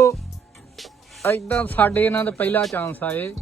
ਐਦਾਂ ਸਾਡੇ ਇਹਨਾਂ ਦਾ ਪਹਿਲਾ ਚਾਂਸ ਆਏ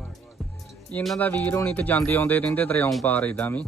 ਇਹਨਾਂ ਦਾ ਵੀਰ ਹੋਣੀ ਤੇ ਜਾਂਦੇ ਆਉਂਦੇ ਰਹਿੰਦੇ ਦਰਿਆਓਂ ਪਾਰ ਇਦਾਂ ਵੀ।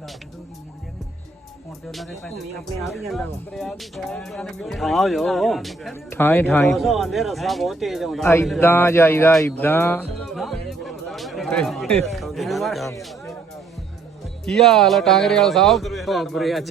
ਲਾ ਦੇ ਦੋ ਹੁਣ ਤੇ ਉਹਨਾਂ ਦੇ ਪੈਸੇ ਆਪਣੇ ਜਾਂਦਾ ਵਾ ਥਾਂ ਜੋ ਥਾਂ ਥਾਂ ਉਹ ਆਂਦੇ ਰਸਾ ਬਹੁਤ ਤੇਜ਼ ਆਉਂਦਾ ਐਦਾਂ ਜਾਈਦਾ ਐਦਾਂ ਕੀ ਹਾਲ ਆ ਟਾਂਗਰੇ ਵਾਲਾ ਸਾਹਿਬ? ਬੁਰੇ ਅੱਜ।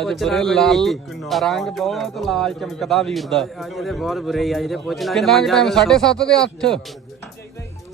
ਅੱਜ ਬਰੇ ਲਾਲ ਰੰਗ ਬਹੁਤ ਲਾਲ ਚਮਕਦਾ ਵੀਰ ਦਾ। ਅੱਜ ਦੇ ਬਹੁਤ ਬੁਰੇ ਹੀ ਅੱਜ ਦੇ ਪੁੱਛ ਲਾ ਕਿੰਨਾ ਟਾਈਮ 7:30 ਤੇ 8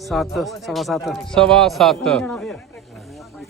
7 ਸਵਾ 7 ਸਵਾ 7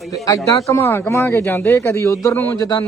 ਤੇ ਐਦਾਂ ਘਮਾ ਘਮਾ ਕੇ ਜਾਂਦੇ ਕਦੀ ਉਧਰ ਨੂੰ, ਜਦਾਂ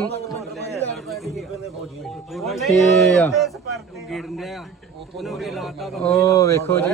ਤੇ ਆ। ਉਹ ਵੇਖੋ ਜੀ।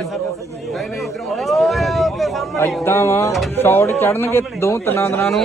ਐਦਾਂ ਵਾ ਸ਼ਾਟ ਚੜਨਗੇ ਦੋ ਤਿੰਨਾਂ ਦਿਨਾਂ ਨੂੰ।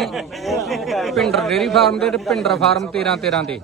ਪਿੰਡਰ ਡੇਰੀ ਫਾਰਮ ਦੇ ਤੇ ਪਿੰਡਰ ਫਾਰਮ 13 13 ਦੇ।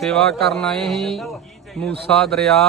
ਸੇਵਾ ਕਰਨ ਆਏ ਸੀ ਮੂਸਾ ਦਰਿਆ।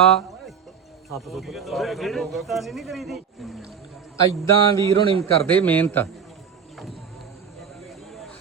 ਐਦਾਂ ਵੀਰ ਹੁਣੀ ਕਰਦੇ ਮਿਹਨਤ।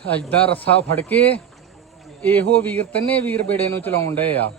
ਐਦਾਂ ਰੱਸਾ ਫੜ ਕੇ ਇਹੋ ਵੀਰ, ਤਿੰਨੇ ਵੀਰ ਬੇੜੇ ਨੂੰ ਚਲਾਉਣ ਡਏ ਆ।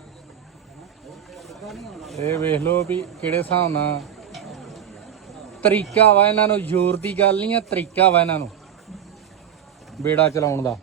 ਇਹ ਵੇਖ ਲਓ ਵੀ ਕਿਹੜੇ ਹਿਸਾਬ ਨਾਲ ਤਰੀਕਾ ਵਾ ਇਹਨਾਂ ਨੂੰ, ਜ਼ੋਰ ਦੀ ਗੱਲ ਨਹੀਂ ਆ, ਤਰੀਕਾ ਵਾ ਇਹਨਾਂ ਨੂੰ ਬੇੜਾ ਚਲਾਉਣ ਦਾ।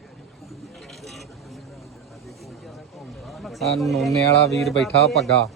ਆ ਨੂਨੇ ਵਾਲਾ ਵੀਰ ਬੈਠਾ ਪੱਗਾ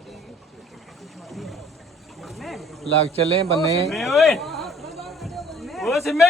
ਲੱਗ ਚੱਲੇ ਬੰਨੇ। ਓਏ। ਓ ਸਿੰਮੇ।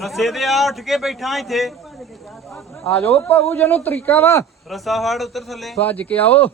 ਰਸੇ ਦੇ ਆ ਉੱਠ ਕੇ ਬੈਠਾ ਇੱਥੇ। ਆ ਜਾਓ ਭਾਊ ਜਿਹਨੂੰ ਤਰੀਕਾ ਵਾ। ਰਸਾ ਫੜ ਉੱਤਰ ਥੱਲੇ। ਭੱਜ ਕੇ ਆਓ।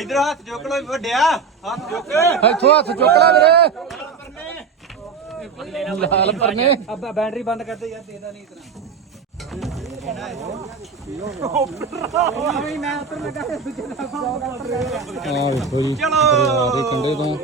ਇਧਰ ਹੱਥ ਚੁੱਕ ਲੋ ਵੱਡਿਆ ਹੱਥ ਚੁੱਕ। ਇੱਥੋਂ ਹੱਥ ਚੁੱਕ ਲੈ ਵੀਰੇ। ਲਾਲ ਪਰਨੇ। ਅੱਬਾ ਬੈਟਰੀ ਬੰਦ ਕਰ ਦੇ ਯਾਰ ਦੇਦਾ ਨਹੀਂ ਇਤਨਾ। ਆ ਵੇਖੋ ਜੀ ਕੰਢੇ ਤੋਂ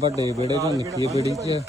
ਵੱਡੇ ਬੇੜੇ ਤੋਂ ਨਿੱਕੀ ਬੇੜੀ 'ਚ।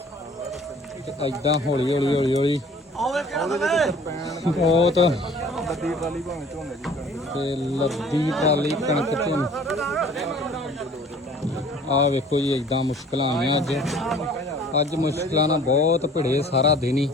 ਤੇ ਐਦਾਂ ਹੌਲੀ ਹੌਲੀ ਹੌਲੀ ਹੌਲੀ। ਬਹੁਤ। ਬੱਦੀ ਵਾਲੀ ਭਾਵੇਂ ਝੋਨੇ ਦੀ ਕਣਕ ਤੇ ਲੱਦੀ ਟਰਾਲੀ ਕਣਕ ਝੋਨੇ। ਆ ਵੇਖੋ ਜੀ ਐਦਾਂ ਮੁਸ਼ਕਲਾਂ ਆਈਆਂ ਅੱਜ। ਅੱਜ ਮੁਸ਼ਕਲਾਂ ਨਾਲ ਬਹੁਤ ਭਿੜੇ ਸਾਰਾ ਦਿਨ ਹੀ।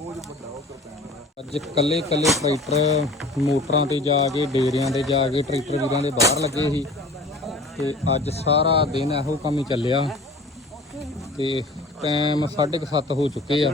ਅੱਜ ਕੱਲੇ ਕੱਲੇ ਟਰੈਕਟਰ ਮੋਟਰਾਂ ਤੇ ਜਾ ਕੇ ਡੇਰਿਆਂ ਤੇ ਜਾ ਕੇ ਟਰੈਕਟਰ ਵੀਰਾਂ ਦੇ ਬਾਹਰ ਲੱਗੇ ਸੀ। ਤੇ ਅੱਜ ਸਾਰਾ ਦਿਨ ਇਹੋ ਕੰਮ ਹੀ ਚੱਲਿਆ। ਤੇ ਟਾਈਮ 7:30 ਹੋ ਚੁੱਕੇ ਆ।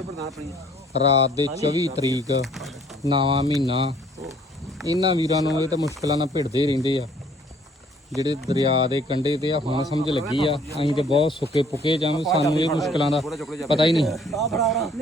ਰਾਤ ਦੇ 24 ਤਰੀਕ, ਨਵਾਂ ਮਹੀਨਾ। ਇਹਨਾਂ ਵੀਰਾਂ ਨੂੰ ਇਹ ਤਾਂ ਮੁਸ਼ਕਲਾਂ ਨਾਲ ਭਿੜਦੇ ਰਹਿੰਦੇ ਆ। ਜਿਹੜੇ ਦਰਿਆ ਦੇ ਕੰਢੇ ਤੇ ਆ, ਹੁਣ ਸਮਝ ਲੱਗੀ ਆ। ਅਸੀਂ ਤੇ ਬਹੁਤ ਸੁੱਕੇ ਪੁੱਕੇ ਜਾਂ ਸਾਨੂੰ ਇਹ ਮੁਸ਼ਕਲਾਂ ਦਾ ਪਤਾ ਹੀ ਨਹੀਂ।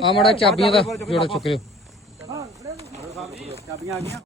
ਆ ਮੜਾ ਚਾਬੀਆਂ ਦਾ ਜੋੜਾ ਚੁੱਕ ਲਿਓ ਚਾਬੀਆਂ ਆ ਗਈਆਂ।